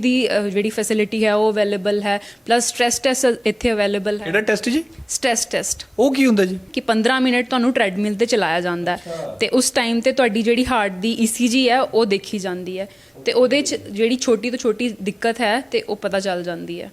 ਦੀ ਜਿਹੜੀ ਫੈਸਿਲਿਟੀ ਹੈ ਉਹ ਅਵੇਲੇਬਲ ਹੈ ਪਲੱਸ ਸਟ੍ਰੈਸ ਟੈਸਟ ਇੱਥੇ ਅਵੇਲੇਬਲ ਹੈ। ਕਿਹੜਾ ਟੈਸਟ ਜੀ? Stress test. ਉਹ ਕੀ ਹੁੰਦਾ ਜੀ? ਕਿ 15 ਮਿੰਟ ਤੁਹਾਨੂੰ ਟ੍ਰੈਡਮਿਲ ਤੇ ਚਲਾਇਆ ਜਾਂਦਾ ਹੈ। ਤੇ ਉਸ ਟਾਈਮ ਤੇ ਤੁਹਾਡੀ ਜਿਹੜੀ ਹਾਰਟ ਦੀ ECG ਹੈ ਉਹ ਦੇਖੀ ਜਾਂਦੀ ਹੈ। ਤੇ ਉਹਦੇ ਚ ਜਿਹੜੀ ਛੋਟੀ ਤੋਂ ਛੋਟੀ ਦਿੱਕਤ ਹੈ ਤੇ ਉਹ ਪਤਾ ਚੱਲ ਜਾਂਦੀ ਹੈ।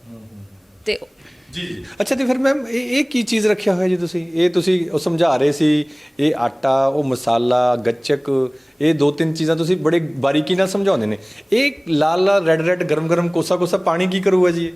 ਤੇ ਜੀ ਜੀ। ਅੱਛਾ ਤੇ ਫਿਰ ਮੈਮ ਇਹ ਇਹ ਕੀ ਚੀਜ਼ ਰੱਖਿਆ ਹੋਇਆ ਜੀ ਤੁਸੀਂ? ਇਹ ਤੁਸੀਂ ਉਹ ਸਮਝਾ ਰਹੇ ਸੀ ਇਹ ਆਟਾ ਉਹ ਮਸਾਲਾ ਗੱਚਕ ਇਹ ਦੋ ਤਿੰਨ ਚੀਜ਼ਾਂ ਤੁਸੀਂ ਬੜੇ ਬਾਰੀਕੀ ਨਾਲ ਸਮਝਾਉਂਦੇ ਨੇ। ਇਹ ਲਾਲ ਲਾਲ ਰੈੱਡ ਰੈੱਡ ਗਰਮ ਗਰਮ ਕੋਸਾ ਕੋਸਾ ਪਾਣੀ ਕੀ ਕਰੂਗਾ ਜੀ?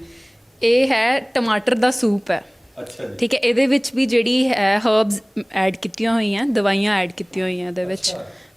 ਇਹ ਹੈ ਟਮਾਟਰ ਦਾ ਸੂਪ ਹੈ। ਅੱਛਾ ਜੀ। ਠੀਕ ਹੈ ਇਹਦੇ ਵਿੱਚ ਵੀ ਜਿਹੜੀ ਹਰਬਸ ਐਡ ਕੀਤੀਆਂ ਹੋਈਆਂ ਦਵਾਈਆਂ ਐਡ ਕੀਤੀਆਂ ਹੋਈਆਂ ਇਹਦੇ ਵਿੱਚ।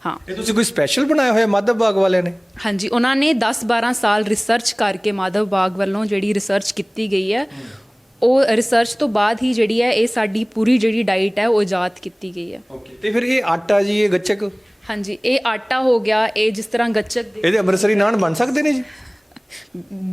ਹਾਂ। ਇਹ ਤੁਸੀਂ ਕੋਈ ਸਪੈਸ਼ਲ ਬਣਾਇਆ ਹੋਇਆ ਮਾਧਵ ਬਾਗ ਵਾਲਿਆਂ ਨੇ? ਹਾਂਜੀ ਉਹਨਾਂ ਨੇ 10-12 ਸਾਲ ਰਿਸਰਚ ਕਰਕੇ ਮਾਧਵ ਬਾਗ ਵੱਲੋਂ ਜਿਹੜੀ ਰਿਸਰਚ ਕੀਤੀ ਗਈ ਹੈ ਉਹ ਰਿਸਰਚ ਤੋਂ ਬਾਅਦ ਹੀ ਜਿਹੜੀ ਹੈ ਇਹ ਸਾਡੀ ਪੂਰੀ ਜਿਹੜੀ ਡਾਈਟ ਹੈ ਉਹ ਇਜਾਦ ਕੀਤੀ ਗਈ ਹੈ। ਓਕੇ ਤੇ ਫਿਰ ਇਹ ਆਟਾ ਜੀ ਇਹ ਗੱਚਕ? ਹਾਂਜੀ ਇਹ ਆਟਾ ਹੋ ਗਿਆ ਇਹ ਜਿਸ ਤਰ੍ਹਾਂ ਗੱਚਕ ਦੇ ਇਹਦੇ ਅੰਮ੍ਰਿਤਸਰੀ ਨਾਨ ਬਣ ਸਕਦੇ ਨੇ ਜੀ?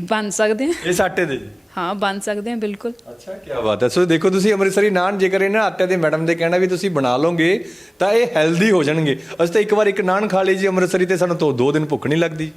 ਬਣ ਸਕਦੇ ਆ। ਇਸ ਆਟੇ ਦੇ ਹਾਂ ਬਣ ਸਕਦੇ ਆ ਬਿਲਕੁਲ। ਅੱਛਾ ਕੀ ਬਾਤ ਹੈ। ਸੋ ਦੇਖੋ ਤੁਸੀਂ ਅੰਮ੍ਰਿਤਸਰੀ ਨਾਨ ਜੇਕਰ ਇਹਨਾਂ ਆਟੇ ਦੇ ਮੈਡਮ ਦੇ ਕਹਿਣਾ ਵੀ ਤੁਸੀਂ ਬਣਾ ਲਓਗੇ ਤਾਂ ਇਹ ਹੈਲਦੀ ਹੋ ਜਾਣਗੇ। ਅਸੀਂ ਤਾਂ ਇੱਕ ਵਾਰ ਇੱਕ ਨਾਨ ਖਾ ਲਈ ਜੀ ਅੰਮ੍ਰਿਤਸਰੀ ਤੇ ਸਾਨੂੰ ਤੋਂ ਦੋ ਦਿਨ ਭੁੱਖ ਨਹੀਂ ਲੱਗਦੀ।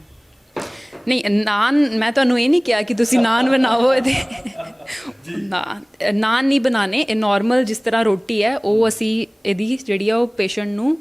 ਨਹੀਂ ਨਾਨ ਮੈਂ ਤੁਹਾਨੂੰ ਇਹ ਨਹੀਂ ਕਿਹਾ ਕਿ ਤੁਸੀਂ ਨਾਨ ਬਣਾਓ ਇਹਦੇ। ਨਾਨ ਨਾਨ ਨਹੀਂ ਬਣਾਣੇ ਇਹ ਨਾਰਮਲ ਜਿਸ ਤਰ੍ਹਾਂ ਰੋਟੀ ਹੈ ਉਹ ਅਸੀਂ ਇਹਦੀ ਜਿਹੜੀ ਆ ਉਹ ਪੇਸ਼ੈਂਟ ਨੂੰ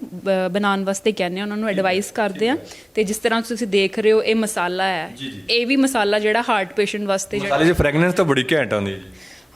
ਬਣਾਉਣ ਵਾਸਤੇ ਕਹਿੰਦੇ ਆ ਉਹਨਾਂ ਨੂੰ ਐਡਵਾਈਸ ਕਰਦੇ ਆ ਤੇ ਜਿਸ ਤਰ੍ਹਾਂ ਤੁਸੀਂ ਦੇਖ ਰਹੇ ਹੋ ਇਹ ਮਸਾਲਾ ਹੈ। ਇਹ ਵੀ ਮਸਾਲਾ ਜਿਹੜਾ ਹਾਰਟ ਪੇਸ਼ੈਂਟ ਵਾਸਤੇ ਜਿਹੜਾ ਮਸਾਲੇ ਦੀ ਫ੍ਰੈਗਨੈਂਸ ਤਾਂ ਬੜੀ ਘੈਂਟ ਆਉਂਦੀ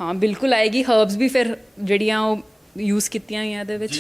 ਹਾਂ। ਬਿਲਕੁਲ ਆਏਗੀ। ਹਰਬਸ ਵੀ ਫਿਰ ਜਿਹੜੀਆਂ ਉਹ ਯੂਜ਼ ਕੀਤੀਆਂ ਹੋਈਆਂ ਇਹਦੇ ਵਿੱਚ।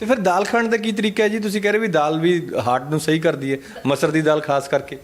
ਤੇ ਫਿਰ ਦਾਲ ਖਾਣ ਦਾ ਕੀ ਤਰੀਕਾ ਹੈ ਜੀ? ਤੁਸੀਂ ਕਹਿ ਰਹੇ ਵੀ ਦਾਲ ਵੀ ਹਾਰਟ ਨੂੰ ਸਹੀ ਕਰਦੀ ਹੈ ਮਸਰ ਦੀ ਦਾਲ ਖਾਸ ਕਰਕੇ।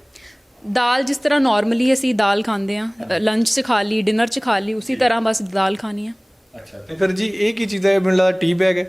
ਦਾਲ ਜਿਸ ਤਰ੍ਹਾਂ ਨਾਰਮਲੀ ਅਸੀਂ ਦਾਲ ਖਾਂਦੇ ਆ ਲੰਚ 'ਚ ਖਾ ਲਈ ਡਿਨਰ 'ਚ ਖਾ ਲਈ ਉਸੇ ਤਰ੍ਹਾਂ ਬਸ ਦਾਲ ਖਾਣੀ ਆ। ਅੱਛਾ ਤੇ ਫਿਰ ਜੀ ਇਹ ਕੀ ਚੀਜ਼ ਹੈ ਮੈਨੂੰ ਲੱਗਦਾ ਟੀ ਬੈਗ ਹੈ।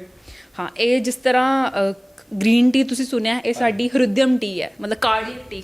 ਹਾਂ ਇਹ ਜਿਸ ਤਰ੍ਹਾਂ ਗ੍ਰੀਨ ਟੀ ਤੁਸੀਂ ਸੁਣਿਆ ਇਹ ਸਾਡੀ ਹ੍ਰਿਦਯਮ ਟੀ ਹੈ ਮਤਲਬ ਕਾਰਡੀਅਕ ਟੀ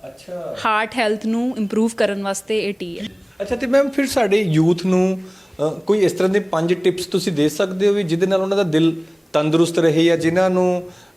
ਅੱਛਾ। ਹਾਰਟ ਹੈਲਥ ਨੂੰ ਇੰਪਰੂਵ ਕਰਨ ਵਾਸਤੇ ਇਹ ਟੀ ਹੈ। ਅੱਛਾ ਤੇ ਮੈਮ ਫਿਰ ਸਾਡੇ ਯੂਥ ਨੂੰ ਕੋਈ ਇਸ ਤਰ੍ਹਾਂ ਦੇ ਪੰਜ ਟਿਪਸ ਤੁਸੀਂ ਦੇ ਸਕਦੇ ਹੋ ਵੀ ਜਿਹਦੇ ਨਾਲ ਉਹਨਾਂ ਦਾ ਦਿਲ ਤੰਦਰੁਸਤ ਰਹੇ ਜਾਂ ਜਿਨ੍ਹਾਂ ਨੂੰ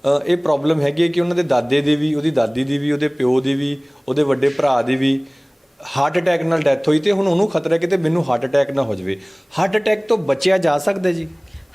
ਇਹ ਪ੍ਰੋਬਲਮ ਹੈਗੀ ਹੈ ਕਿ ਉਹਨਾਂ ਦੇ ਦਾਦੇ ਦੀ ਵੀ ਉਹਦੀ ਦਾਦੀ ਦੀ ਵੀ ਉਹਦੇ ਪਿਓ ਦੀ ਵੀ ਉਹਦੇ ਵੱਡੇ ਭਰਾ ਦੀ ਵੀ ਹਾਰਟ ਅਟੈਕ ਨਾਲ ਡੈਥ ਹੋਈ ਤੇ ਹੁਣ ਉਹਨੂੰ ਖਤਰਾ ਹੈ ਕਿ ਤੇ ਮੈਨੂੰ ਹਾਰਟ ਅਟੈਕ ਨਾ ਹੋ ਜਾਵੇ। ਹਾਰਟ ਅਟੈਕ ਤੋਂ ਬਚਿਆ ਜਾ ਸਕਦਾ ਜੀ?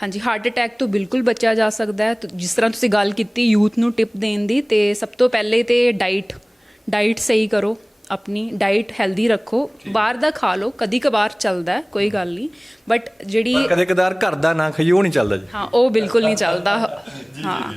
ਹਾਂਜੀ ਹਾਰਟ ਅਟੈਕ ਤੋਂ ਬਿਲਕੁਲ ਬਚਿਆ ਜਾ ਸਕਦਾ ਹੈ। ਜਿਸ ਤਰ੍ਹਾਂ ਤੁਸੀਂ ਗੱਲ ਕੀਤੀ ਯੂਥ ਨੂੰ ਟਿਪ ਦੇਣ ਦੀ ਤੇ ਸਭ ਤੋਂ ਪਹਿਲੇ ਤੇ ਡਾਈਟ ਡਾਈਟ ਸਹੀ ਕਰੋ ਆਪਣੀ ਡਾਈਟ ਹੈਲਦੀ ਰੱਖੋ ਬਾਹਰ ਦਾ ਖਾ ਲਓ ਕਦੀ ਕਬਾਰ ਚੱਲਦਾ ਕੋਈ ਗੱਲ ਨਹੀਂ। ਬਟ ਜਿਹੜੀ ਕਦੇ ਕਦਾਰ ਘਰ ਦਾ ਨਾ ਉਹ ਨਹੀਂ ਚੱਲਦਾ ਜੀ। ਹਾਂ ਉਹ ਬਿਲਕੁਲ ਨਹੀਂ ਚੱਲਦਾ। ਹਾਂ।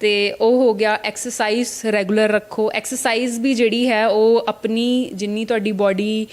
ਤੇ ਉਹ ਹੋ ਗਿਆ ਐਕਸਰਸਾਈਜ਼ ਰੈਗੂਲਰ ਰੱਖੋ। ਐਕਸਰਸਾਈਜ਼ ਵੀ ਜਿਹੜੀ ਹੈ ਉਹ ਆਪਣੀ ਜਿੰਨੀ ਤੁਹਾਡੀ ਬਾਡੀ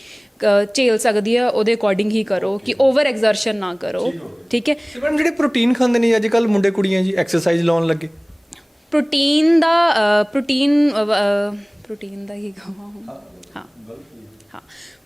ਝੇਲ ਸਕਦੀ ਹੈ ਉਹਦੇ ਅਕੋਰਡਿੰਗ ਹੀ ਕਰੋ ਕਿ ਓਵਰ ਐਗਜ਼ਰਸ਼ਨ ਨਾ ਕਰੋ। ਠੀਕ ਹੈ। ਮੈਡਮ ਜਿਹੜੇ ਪ੍ਰੋਟੀਨ ਖਾਂਦੇ ਨੇ ਅੱਜ ਕੱਲ ਮੁੰਡੇ ਕੁੜੀਆਂ ਜੀ ਐਕਸਰਸਾਈਜ਼ ਲਾਉਣ ਲੱਗੇ। ਪ੍ਰੋਟੀਨ ਦਾ ਪ੍ਰੋਟੀਨ ਪ੍ਰੋਟੀਨ ਦਾ ਕੀ ਕਹਾਂ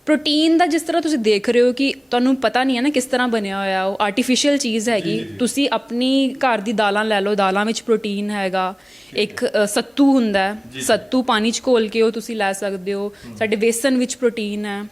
ਪ੍ਰੋਟੀਨ ਦਾ ਜਿਸ ਤਰ੍ਹਾਂ ਤੁਸੀਂ ਦੇਖ ਰਹੇ ਹੋ ਕਿ ਤੁਹਾਨੂੰ ਪਤਾ ਨਹੀਂ ਹੈ ਨਾ ਕਿਸ ਤਰ੍ਹਾਂ ਬਣਿਆ ਹੋਇਆ ਉਹ ਆਰਟੀਫੀਸ਼ੀਅਲ ਚੀਜ਼ ਹੈਗੀ। ਤੁਸੀਂ ਆਪਣੀ ਘਰ ਦੀ ਦਾਲਾਂ ਲੈ ਲਓ ਦਾਲਾਂ ਵਿੱਚ ਪ੍ਰੋਟੀਨ ਹੈਗਾ। ਇੱਕ ਸੱਤੂ ਹੁੰਦਾ ਸੱਤੂ ਪਾਣੀ ਚ ਘੋਲ ਕੇ ਉਹ ਤੁਸੀਂ ਲੈ ਸਕਦੇ ਹੋ। ਸਾਡੇ ਵੇਸਨ ਵਿੱਚ ਪ੍ਰੋਟੀਨ ਹੈ।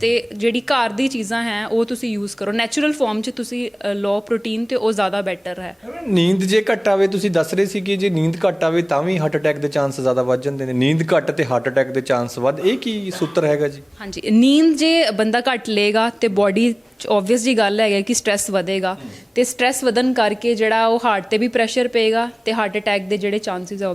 ਤੇ ਜਿਹੜੀ ਘਰ ਦੀ ਚੀਜ਼ਾਂ ਹੈ ਉਹ ਤੁਸੀਂ ਯੂਜ਼ ਕਰੋ। ਨੈਚੁਰਲ ਫਾਰਮ 'ਚ ਤੁਸੀਂ ਲੋ ਪ੍ਰੋਟੀਨ ਤੇ ਉਹ ਜ਼ਿਆਦਾ ਬੈਟਰ ਹੈ। ਨੀਂਦ ਜੇ ਘੱਟ ਆਵੇ ਤੁਸੀਂ ਦੱਸ ਰਹੇ ਸੀ ਕਿ ਜੇ ਨੀਂਦ ਘੱਟ ਆਵੇ ਤਾਂ ਵੀ ਹਾਰਟ ਅਟੈਕ ਦੇ ਚਾਂਸ ਜ਼ਿਆਦਾ ਵੱਧ ਜਾਂਦੇ ਨੇ। ਨੀਂਦ ਘੱਟ ਤੇ ਹਾਰਟ ਅਟੈਕ ਦੇ ਚਾਂਸ ਵੱਧ। ਇਹ ਕੀ ਸੂਤਰ ਹੈਗਾ ਜੀ? ਹਾਂਜੀ ਨੀਂਦ ਜੇ ਬੰਦਾ ਘੱਟ ਲੇਗਾ ਤੇ ਬਾਡੀ ਆਬਵੀਅਸ ਜੀ ਗੱਲ ਹੈਗਾ ਕਿ ਸਟ्रेस ਵਧੇਗਾ। ਤੇ ਸਟ्रेस ਵਧਨ ਕਰਕੇ ਜਿਹੜਾ ਉਹ ਹਾਰਟ ਤੇ ਵੀ ਪ੍ਰੈਸ਼ਰ ਪਏਗਾ ਤੇ ਹਾਰਟ ਅਟੈਕ ਦੇ ਜਿਹੜੇ ਚਾਂਸਸ ਆ ਉਹ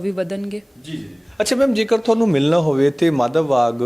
ਵੀ ਵਧਣਗੇ। ਜੀ ਜੀ। ਅੱਛਾ ਮੈਮ ਜੇਕਰ ਤੁਹਾਨੂੰ ਮਿਲਣਾ ਹੋਵੇ ਤੇ ਮਾਧਵ ਬਾਗ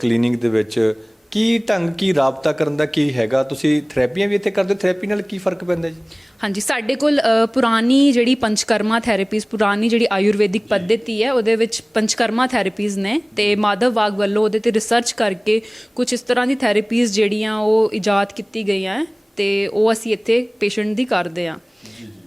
ਕਲੀਨਿਕ ਦੇ ਵਿੱਚ ਕੀ ਢੰਗ ਕੀ ਰਾਬਤਾ ਕਰਨ ਦਾ ਕੀ ਹੈਗਾ? ਤੁਸੀਂ ਥੈਰੇਪੀਆਂ ਵੀ ਇੱਥੇ ਕਰਦੇ ਹੋ? ਥੈਰੇਪੀ ਨਾਲ ਕੀ ਫ਼ਰਕ ਪੈਂਦਾ ਜੀ? ਹਾਂਜੀ ਸਾਡੇ ਕੋਲ ਪੁਰਾਣੀ ਜਿਹੜੀ ਪੰਚਕਰਮਾ ਥੈਰੇਪੀਜ਼ ਪੁਰਾਣੀ ਜਿਹੜੀ ਆਯੁਰਵੈਦਿਕ ਪੱਧਤੀ ਹੈ ਉਹਦੇ ਵਿੱਚ ਪੰਚਕਰਮਾ ਥੈਰੇਪੀਜ਼ ਨੇ ਤੇ ਮਾਧਵ ਬਾਗ ਵੱਲੋਂ ਉਹਦੇ ਤੇ ਰਿਸਰਚ ਕਰਕੇ ਕੁਝ ਇਸ ਤਰ੍ਹਾਂ ਦੀ ਥੈਰੇਪੀਜ਼ ਜਿਹੜੀਆਂ ਉਹ ਇਜਾਦ ਕੀਤੀ ਗਈਆਂ ਤੇ ਉਹ ਅਸੀਂ ਇੱਥੇ ਪੇਸ਼ੈਂਟ ਦੀ ਕਰਦੇ ਆ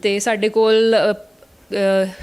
ਤੇ ਸਾਡੇ ਕੋਲ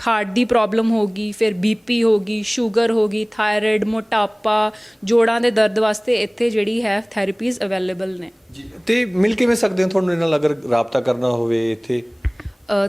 ਹਾਰਟ ਦੀ ਪ੍ਰੋਬਲਮ ਹੋ ਗਈ ਫਿਰ ਬੀਪੀ ਹੋ ਗਈ ਸ਼ੂਗਰ ਹੋ ਗਈ ਥਾਇਰਾਇਡ ਮੋਟਾਪਾ ਜੋੜਾਂ ਦੇ ਦਰਦ ਵਾਸਤੇ ਇੱਥੇ ਜਿਹੜੀ ਹੈ ਥੈਰੇਪੀਜ਼ ਅਵੇਲੇਬਲ ਨੇ। ਜੀ ਤੇ ਮਿਲ ਕਿਵੇਂ ਸਕਦੇ ਹੋ ਤੁਹਾਨੂੰ ਇਹਨਾਂ ਨਾਲ ਅਗਰ ਰਾਬਤਾ ਕਰਨਾ ਹੋਵੇ ਇੱਥੇ?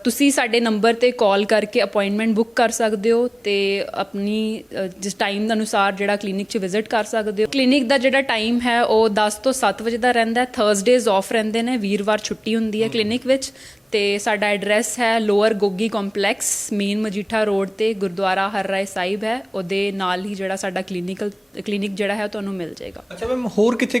ਤੁਸੀਂ ਸਾਡੇ ਨੰਬਰ ਤੇ ਕਾਲ ਕਰਕੇ ਅਪਾਇੰਟਮੈਂਟ ਬੁੱਕ ਕਰ ਸਕਦੇ ਹੋ ਤੇ ਆਪਣੀ ਜਿਸ ਟਾਈਮ ਦੇ ਅਨੁਸਾਰ ਜਿਹੜਾ ਕਲੀਨਿਕ 'ਚ ਵਿਜ਼ਿਟ ਕਰ ਸਕਦੇ ਹੋ। ਕਲੀਨਿਕ ਦਾ ਜਿਹੜਾ ਟਾਈਮ ਹੈ ਉਹ 10 ਤੋਂ 7 ਵਜੇ ਦਾ ਰਹਿੰਦਾ ਹੈ ਥਰਸਡੇਜ਼ ਆਫ ਰਹਿੰਦੇ ਨੇ ਵੀਰਵਾਰ ਛੁੱਟੀ ਹੁੰਦੀ ਹੈ ਕਲੀਨਿਕ ਵਿੱਚ। ਤੇ ਸਾਡਾ ਐਡਰੈਸ ਹੈ lower Gogi complex main Majitha road ਤੇ ਗੁਰਦੁਆਰਾ ਹਰ ਰਾਏ ਸਾਹਿਬ ਹੈ। ਉਹਦੇ ਨਾਲ ਹੀ ਜਿਹੜਾ ਸਾਡਾ ਕਲੀਨਿਕਲ ਕਲੀਨਿਕ ਜਿਹੜਾ ਹੈ ਉਹ ਤੁਹਾਨੂੰ ਮਿਲ ਜਾਏਗਾ। ਅੱਛਾ ਮੈਮ, ਹੋਰ ਕਿੱਥੇ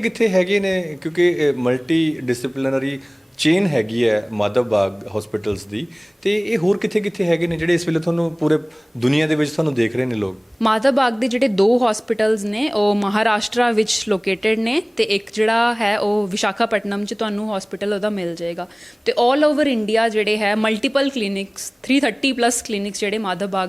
ਕਿੱਥੇ ਹੈਗੇ ਨੇ? ਕਿਉਂਕਿ ਮਲਟੀ ਡਿਸਪਲਿਨਰੀ ਚੇਨ ਹੈਗੀ ਹੈ ਮਾਧਵ ਬਾਗ ਹਸਪੀਟਲਸ ਦੀ ਤੇ ਇਹ ਹੋਰ ਕਿੱਥੇ ਕਿੱਥੇ ਹੈਗੇ ਨੇ ਜਿਹੜੇ ਇਸ ਵੇਲੇ ਤੁਹਾਨੂੰ ਪੂਰੇ ਦੁਨੀਆ ਦੇ ਵਿੱਚ ਤੁਹਾਨੂੰ ਦੇਖ ਰਹੇ ਨੇ ਲੋਕ? ਮਾਧਵ ਬਾਗ ਦੇ ਜਿਹੜੇ ਦੋ ਹਸਪੀਟਲਸ ਨੇ, ਉਹ ਮਹਾਰਾਸ਼ਟਰ ਵਿੱਚ ਲੋਕੇਟਡ ਨੇ ਤੇ ਇੱਕ ਜਿਹੜਾ ਹੈ ਉਹ ਵਿਸ਼ਾਖਾਪਟਨਮ ਚ ਤੁਹਾਨੂੰ ਹਸਪੀਟਲ ਉਹਦਾ ਮਿਲ ਜਾਏਗਾ। ਤੇ 올 ਓਵਰ ਇੰਡੀਆ ਜਿਹੜੇ ਹੈ ਮਲਟੀਪਲ ਕਲੀਨਿਕਸ 330 ਪਲੱਸ ਕਲੀਨਿਕਸ ਜਿਹੜੇ ਮਾਧਵ ਬਾਗ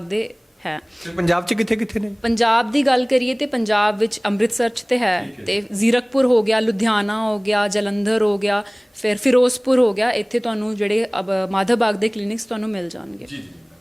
ਦੇ ਹੈ। ਤੇ ਪੰਜਾਬ 'ਚ ਕਿੱਥੇ ਕਿੱਥੇ ਨੇ? ਪੰਜਾਬ ਦੀ ਗੱਲ ਕਰੀਏ ਤੇ ਪੰਜਾਬ ਵਿੱਚ ਅੰਮ੍ਰਿਤਸਰ ਚ ਤੇ ਹੈ ਤੇ ਜ਼ੀਰਕਪੁਰ ਹੋ ਗਿਆ ਲੁਧਿਆਣਾ ਹੋ ਗਿਆ ਜਲੰਧਰ ਹੋ ਗਿਆ ਫਿਰ ਫਿਰੋਜ਼ਪੁਰ ਹੋ ਗਿਆ ਇੱਥੇ ਤੁਹਾਨੂੰ ਜਿਹੜੇ ਮਾਧਵ ਬਾਗ ਦੇ ਕਲੀਨਿਕਸ ਤੁਹਾਨੂੰ ਮਿਲ ਜਾਣਗੇ।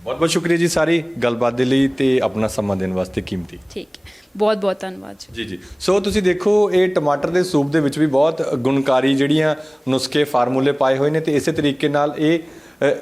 ਬਹੁਤ ਬਹੁਤ ਸ਼ੁਕਰੀਆ ਜੀ ਸਾਰੀ ਗੱਲਬਾਤ ਦੇ ਲਈ ਤੇ ਆਪਣਾ ਸਮਾਂ ਦੇਣ ਵਾਸਤੇ ਕੀਮਤੀ। ਠੀਕ ਬਹੁਤ ਬਹੁਤ ਧੰਨਵਾਦ ਜੀ। ਜੀ ਜੀ। ਸੋ ਤੁਸੀਂ ਦੇਖੋ ਇਹ ਟਮਾਟਰ ਦੇ ਸੂਪ ਦੇ ਵਿੱਚ ਵੀ ਬਹੁਤ ਗੁਣਕਾਰੀ ਜਿਹੜੀਆਂ ਨੁਸਖੇ ਫਾਰਮੂਲੇ ਪਾਏ ਹੋਏ ਨੇ ਤੇ ਇਸੇ ਤਰੀਕੇ ਨਾਲ ਇਹ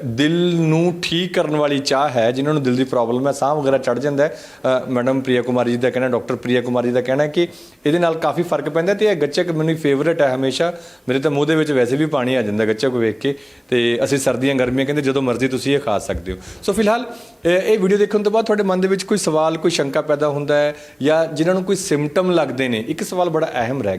ਦਿਲ ਨੂੰ ਠੀਕ ਕਰਨ ਵਾਲੀ ਚਾਹ ਹੈ, ਜਿਨ੍ਹਾਂ ਨੂੰ ਦਿਲ ਦੀ ਪ੍ਰੋਬਲਮ ਹੈ, ਸਾਹ ਵਗੈਰਾ ਚੜ ਜਾਂਦਾ ਹੈ। ਮੈਡਮ ਪ੍ਰਿਆ ਕੁਮਾਰੀ ਜੀ ਦਾ ਕਹਿਣਾ, ਡਾਕਟਰ ਪ੍ਰਿਆ ਕੁਮਾਰੀ ਜੀ ਦਾ ਕਹਿਣਾ ਕਿ ਇਹਦੇ ਨਾਲ ਕਾਫੀ ਫ਼ਰਕ ਪੈਂਦਾ ਤੇ ਇਹ ਗੱਚਕ ਮੈਨੂੰ ਫੇਵਰਟ ਹੈ ਹਮੇਸ਼ਾ। ਮੇਰੇ ਤਾਂ ਮੂੰਹ ਦੇ ਵਿੱਚ ਵੈਸੇ ਵੀ ਪਾਣੀ ਆ ਜਾਂਦਾ ਗੱਚਕ ਵੇਖ ਕੇ ਤੇ ਅਸੀਂ ਸਰਦੀਆਂ ਗਰਮੀਆਂ ਕਹਿੰਦੇ ਜਦੋਂ ਮਰਜ਼ੀ ਤੁਸੀਂ ਇਹ ਖਾ ਸਕਦੇ ਹੋ। ਸੋ ਫਿਲਹਾਲ ਇਹ ਵੀਡੀਓ ਦੇਖਣ ਤੋਂ ਬਾਅਦ ਤੁਹਾਡੇ ਮਨ ਦੇ ਵਿੱਚ ਕੋਈ ਸਵਾਲ, ਕੋਈ ਸ਼ੰਕਾ ਪੈਦਾ ਹੁੰਦਾ ਹੈ ਜਾਂ ਜਿਨ੍ਹਾਂ ਨੂੰ ਕੋਈ ਸਿੰਪਟਮ ਲੱਗਦੇ ਨੇ? ਇੱਕ ਸਵਾਲ ਬੜਾ ਅਹਿਮ ਰਹਿ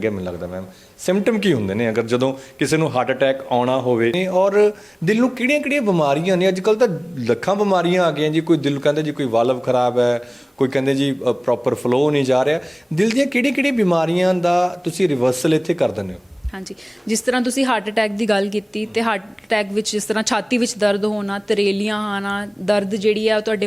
ਗਿਆ ਮੈਨੂੰ ਲੱਗਦਾ ਮੈਮ ਸਿੰਪਟਮ ਕੀ ਹੁੰਦੇ ਨੇ? ਅਗਰ ਜਦੋਂ ਕਿਸੇ ਨੂੰ ਹਾਰਟ ਅਟੈਕ ਆਉਣਾ ਹੋਵੇ ਔਰ ਦਿਲ ਨੂੰ ਕਿਹੜੀਆਂ-ਕਿਹੜੀਆਂ ਬਿਮਾਰੀਆਂ ਨੇ? ਅੱਜਕੱਲ ਤਾਂ ਲੱਖਾਂ ਬਿਮਾਰੀਆਂ ਆ ਗਈਆਂ ਜੀ। ਕੋਈ ਦਿਲ ਕਹਿੰਦਾ ਜੀ ਕੋਈ ਵਾਲਵ ਖਰਾਬ ਹੈ, ਕੋਈ ਕਹਿੰਦੇ ਜੀ ਪ੍ਰੋਪਰ ਫਲੋ ਨਹੀਂ ਜਾ ਰਿਹਾ। ਦਿਲ ਦੀਆਂ ਕਿਹੜੀਆਂ-ਕਿਹੜੀਆਂ ਬਿਮਾਰੀਆਂ ਦਾ ਤੁਸੀਂ ਰਿਵਰਸਲ ਇੱਥੇ ਕਰ ਦਿੰਦੇ ਹੋ? ਹਾਂਜੀ। ਜਿਸ ਤਰ੍ਹਾਂ ਤੁਸੀਂ ਹਾਰਟ ਅਟੈਕ ਦੀ ਗੱਲ ਕੀਤੀ ਤੇ ਹਾਰਟ ਅਟੈਕ ਵਿੱਚ ਜਿਸ ਤਰ੍ਹਾਂ ਛਾਤੀ ਵਿੱਚ ਦਰਦ ਹੋਣਾ, ਤਰੇਲੀਆਂ ਆਣਾ ਦਰਦ ਜਿਹੜੀ ਹੈ ਉਹ ਤੁਹਾਡੇ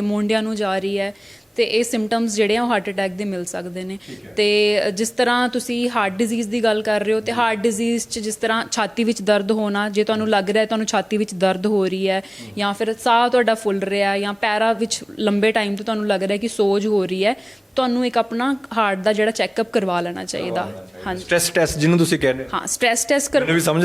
ਮੋਢਿਆਂ ਨੂੰ ਜਾ ਰਹੀ ਹੈ ਤੇ ਇਹ ਸਿੰਪਟਮਸ ਜਿਹੜੇ ਆ ਉਹ ਹਾਰਟ ਅਟੈਕ ਦੇ ਮਿਲ ਸਕਦੇ ਨੇ। ਤੇ ਜਿਸ ਤਰ੍ਹਾਂ ਤੁਸੀਂ ਹਾਰਟ ਡਿਜ਼ੀਜ਼ ਦੀ ਗੱਲ ਕਰ ਰਹੇ ਹੋ ਤੇ ਹਾਰਟ ਡਿਜ਼ੀਜ਼ 'ਚ ਜਿਸ ਤਰ੍ਹਾਂ ਛਾਤੀ ਵਿੱਚ ਦਰਦ ਹੋਣਾ ਜੇ ਤੁਹਾਨੂੰ ਲੱਗ ਰਿਹਾ ਹੈ ਤੁਹਾਨੂੰ ਛਾਤੀ ਵਿੱਚ ਦਰਦ ਹੋ ਰਹੀ ਹੈ ਜਾਂ ਫਿਰ ਸਾਹ ਤੁਹਾਡਾ ਫੁੱਲ ਰਿਹਾ ਹੈ ਜਾਂ ਪੈਰਾਂ ਵਿੱਚ ਲੰਬੇ ਟਾਈਮ ਤੋਂ ਤੁਹਾਨੂੰ ਲੱਗ ਰਿਹਾ ਕਿ ਸੋਜ ਹੋ ਰਹੀ ਹੈ ਤੁਹਾਨੂੰ ਇੱਕ ਆਪਣਾ ਹਾਰਟ ਦਾ ਜਿਹੜਾ ਚੈੱਕਅਪ ਕਰਵਾ ਲੈਣਾ ਚਾਹੀਦਾ। ਹਾਂਜੀ। ਸਟ੍ਰੈਸ ਟੈਸਟ ਜਿਹਨੂੰ ਤੁਸੀਂ ਕਹਿੰਦੇ ਹੋ। ਹਾਂ ਸਟ੍ਰੈਸ ਟੈਸਟ ਕਰ ਮੈਨੂੰ ਵੀ ਸਮਝ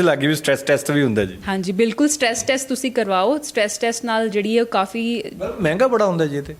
ਲੱਗ ਗਈ ਵੀ ਸਟ੍ਰੈਸ ਟੈਸਟ ਵੀ ਹੁੰਦਾ ਜੀ। ਹਾਂਜੀ ਬਿਲਕੁਲ ਸਟ੍ਰੈਸ ਟੈਸਟ ਤੁਸੀਂ ਕਰਵਾਓ। ਸਟ੍ਰੈਸ ਟੈਸਟ ਨਾਲ ਜਿਹੜੀ ਹੈ ਉਹ ਕਾਫੀ ਮਹਿੰਗਾ ਬੜਾ ਹੁੰਦਾ ਜੀ ਇਹ ਤੇ।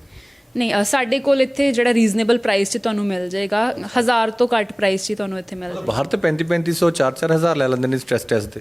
ਨਹੀਂ ਅ, ਸਾਡੇ ਕੋਲ ਇੱਥੇ ਜਿਹੜਾ ਰੀਜ਼ਨੇਬਲ ਪ੍ਰਾਈਸ 'ਚ ਤੁਹਾਨੂੰ ਮਿਲ ਜਾਏਗਾ। ਹਜ਼ਾਰ ਤੋਂ ਘੱਟ ਪ੍ਰਾਈਸ 'ਚ ਹੀ ਤੁਹਾਨੂੰ ਇੱਥੇ ਮਿਲ ਜਾਏਗਾ। ਬਾਹਰ ਤੇ 35 3500 4 4000 ਲੈ ਲੈਂਦੇ ਨੇ ਸਟ੍ਰੈਸ ਟੈਸਟ ਦੇ।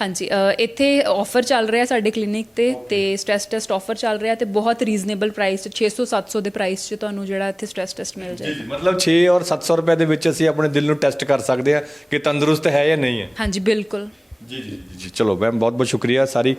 ਹਾਂਜੀ ਅ, ਇੱਥੇ ਆਫਰ ਚੱਲ ਰਿਹਾ ਸਾਡੇ ਕਲੀਨਿਕ ਤੇ ਤੇ ਸਟ੍ਰੈਸ ਟੈਸਟ ਆਫਰ ਚੱਲ ਰਿਹਾ ਤੇ ਬਹੁਤ ਰੀਜ਼ਨੇਬਲ ਪ੍ਰਾਈਸ 'ਚ 600 700 ਦੇ ਪ੍ਰਾਈਸ 'ਚ ਤੁਹਾਨੂੰ ਜਿਹੜਾ ਇੱਥੇ ਸਟ੍ਰੈਸ ਟੈਸਟ ਮਿਲ ਜਾਏਗਾ। ਮਤਲਬ 6 ਔਰ 700 ਰੁਪਏ ਦੇ ਵਿੱਚ ਅਸੀਂ ਆਪਣੇ ਦਿਲ ਨੂੰ ਟੈਸਟ ਕਰ ਸਕਦੇ ਹਾਂ ਕਿ ਤੰਦਰੁਸਤ ਹੈ ਜਾਂ ਨਹੀਂ ਹੈ। ਹਾਂਜੀ ਬਿਲਕੁਲ। ਜੀ ਜੀ ਜੀ ਚਲੋ, ਮੈਮ, ਬਹੁਤ ਬਹੁਤ ਸ਼ੁਕਰੀਆ ਸਾਰੀ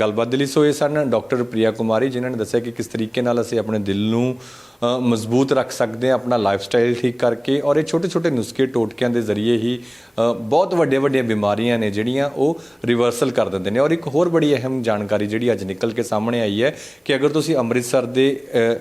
ਗੱਲਬਾਤ ਦੇ ਲਈ। ਸੋ ਇਹ ਸਨ ਡਾਕਟਰ ਪ੍ਰਿਆ ਕੁਮਾਰੀ, ਜਿਨ੍ਹਾਂ ਨੇ ਦੱਸਿਆ ਕਿ ਕਿਸ ਤਰੀਕੇ ਨਾਲ ਅਸੀਂ ਆਪਣੇ ਦਿਲ ਨੂੰ ਮਜ਼ਬੂਤ ਰੱਖ ਸਕਦੇ ਹਾਂ, ਆਪਣਾ ਲਾਈਫ ਸਟਾਈਲ ਠੀਕ ਕਰਕੇ। ਔਰ ਇਹ ਛੋਟੇ ਛੋਟੇ ਨੁਸਖੇ ਟੋਟਕਿਆਂ ਦੇ ਜ਼ਰੀਏ ਹੀ ਬਹੁਤ ਵੱਡੇ ਵੱਡੀਆਂ ਬਿਮਾਰੀਆਂ ਨੇ ਜਿਹੜੀਆਂ ਉਹ ਰਿਵਰਸਲ ਕਰ ਦਿੰਦੇ ਨੇ। ਔਰ ਇੱਕ ਹੋਰ ਬੜੀ ਅਹਿਮ ਜਾਣਕਾਰੀ ਜਿਹੜੀ ਅੱਜ ਨਿਕਲ ਕੇ ਸਾਹਮਣੇ ਆਈ ਹੈ ਕਿ ਅਗਰ ਤੁਸੀਂ ਅੰਮ੍ਰਿਤਸਰ ਦੇ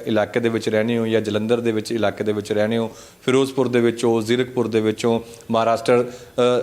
ਇਲਾਕੇ ਦੇ ਵਿੱਚ ਰਹਿੰਦੇ ਹੋ ਜਾਂ ਜਲੰਧਰ ਦੇ ਵਿੱਚ ਇਲਾਕੇ ਦੇ ਵਿੱਚ ਰਹਿੰਦੇ ਹੋ ਫਿਰੋਜ਼ਪੁਰ ਦੇ ਵਿੱਚੋਂ ਜ਼ੀਰਕਪੁਰ ਦੇ ਵਿੱਚੋਂ ਮਹਾਰਾਸ਼ਟਰ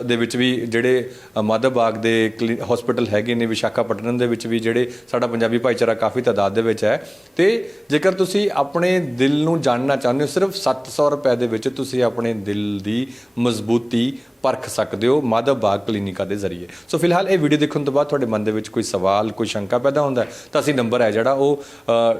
ਦੇ ਵਿੱਚ ਵੀ ਜਿਹੜੇ ਅ, ਬਾਗ ਦੇ ਹਸਪੀਟਲ ਹੈਗੇ ਨੇ ਵਿਸ਼ਾਖਾਪਟਨਮ ਦੇ ਵਿੱਚ ਵੀ ਜਿਹੜੇ ਸਾਡਾ ਪੰਜਾਬੀ ਭਾਈਚਾਰਾ ਕਾਫੀ ਤਾਦਾਦ ਦੇ ਵਿੱਚ ਹੈ। ਤੇ ਜੇਕਰ ਤੁਸੀਂ ਆਪਣੇ ਦਿਲ ਨੂੰ ਜਾਣਨਾ ਚਾਹੁੰਦੇ ਹੋ ਸਿਰਫ 700 ਰੁਪਏ ਦੇ ਵਿੱਚ ਤੁਸੀਂ ਆਪਣੇ ਦਿਲ ਦੀ ਮਜ਼ਬੂਤੀ ਪਰਖ ਸਕਦੇ ਹੋ ਮਾਧਵ ਬਾਗ ਕਲੀਨਿਕਾ ਦੇ ਜ਼ਰੀਏ। ਸੋ ਫਿਲਹਾਲ ਇਹ ਵੀਡੀਓ ਦੇਖਣ ਤੋਂ ਬਾਅਦ ਤੁਹਾਡੇ ਮਨ ਦੇ ਵਿੱਚ ਕੋਈ ਸਵਾਲ, ਕੋਈ ਸ਼ੰਕਾ ਪੈਦਾ ਹੁੰਦਾ ਤਾਂ ਅਸੀਂ ਨੰਬਰ ਹੈ ਜਿਹੜਾ ਉਹ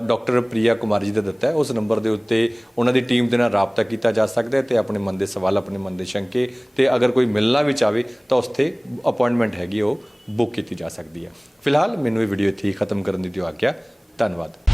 ਡਾਕਟਰ ਪ੍ਰਿਆ ਕੁਮਾਰ ਜੀ ਦਾ ਦਿੱਤਾ ਹੈ। ਉਸ ਨੰਬਰ ਦੇ ਉੱਤੇ ਉਹਨਾਂ ਦੀ ਟੀਮ ਦੇ ਨਾਲ ਰਾਬਤਾ ਕੀਤਾ ਜਾ ਸਕਦਾ ਹੈ ਤੇ ਆਪਣੇ ਮਨ ਦੇ ਸਵਾਲ, ਆਪਣੇ ਮਨ ਦੇ ਸ਼ੰਕੇ ਤੇ ਅਗਰ ਕੋਈ ਮਿਲਣਾ ਵੀ ਚਾਹਵੇ, ਤਾਂ ਉਸ ਤੇ ਅਪਾਇੰਟਮੈਂਟ ਹੈਗੀ, ਉਹ ਬੁੱਕ ਕੀਤੀ ਜਾ ਸਕਦੀ ਹੈ। ਫਿਲਹਾਲ ਮੈਨੂੰ ਇਹ ਵੀਡੀਓ ਇੱਥੇ ਹੀ ਖਤਮ ਕਰਨ ਦੀ ਦਿਓ ਆਗਿਆ। ਧੰਨਵਾਦ।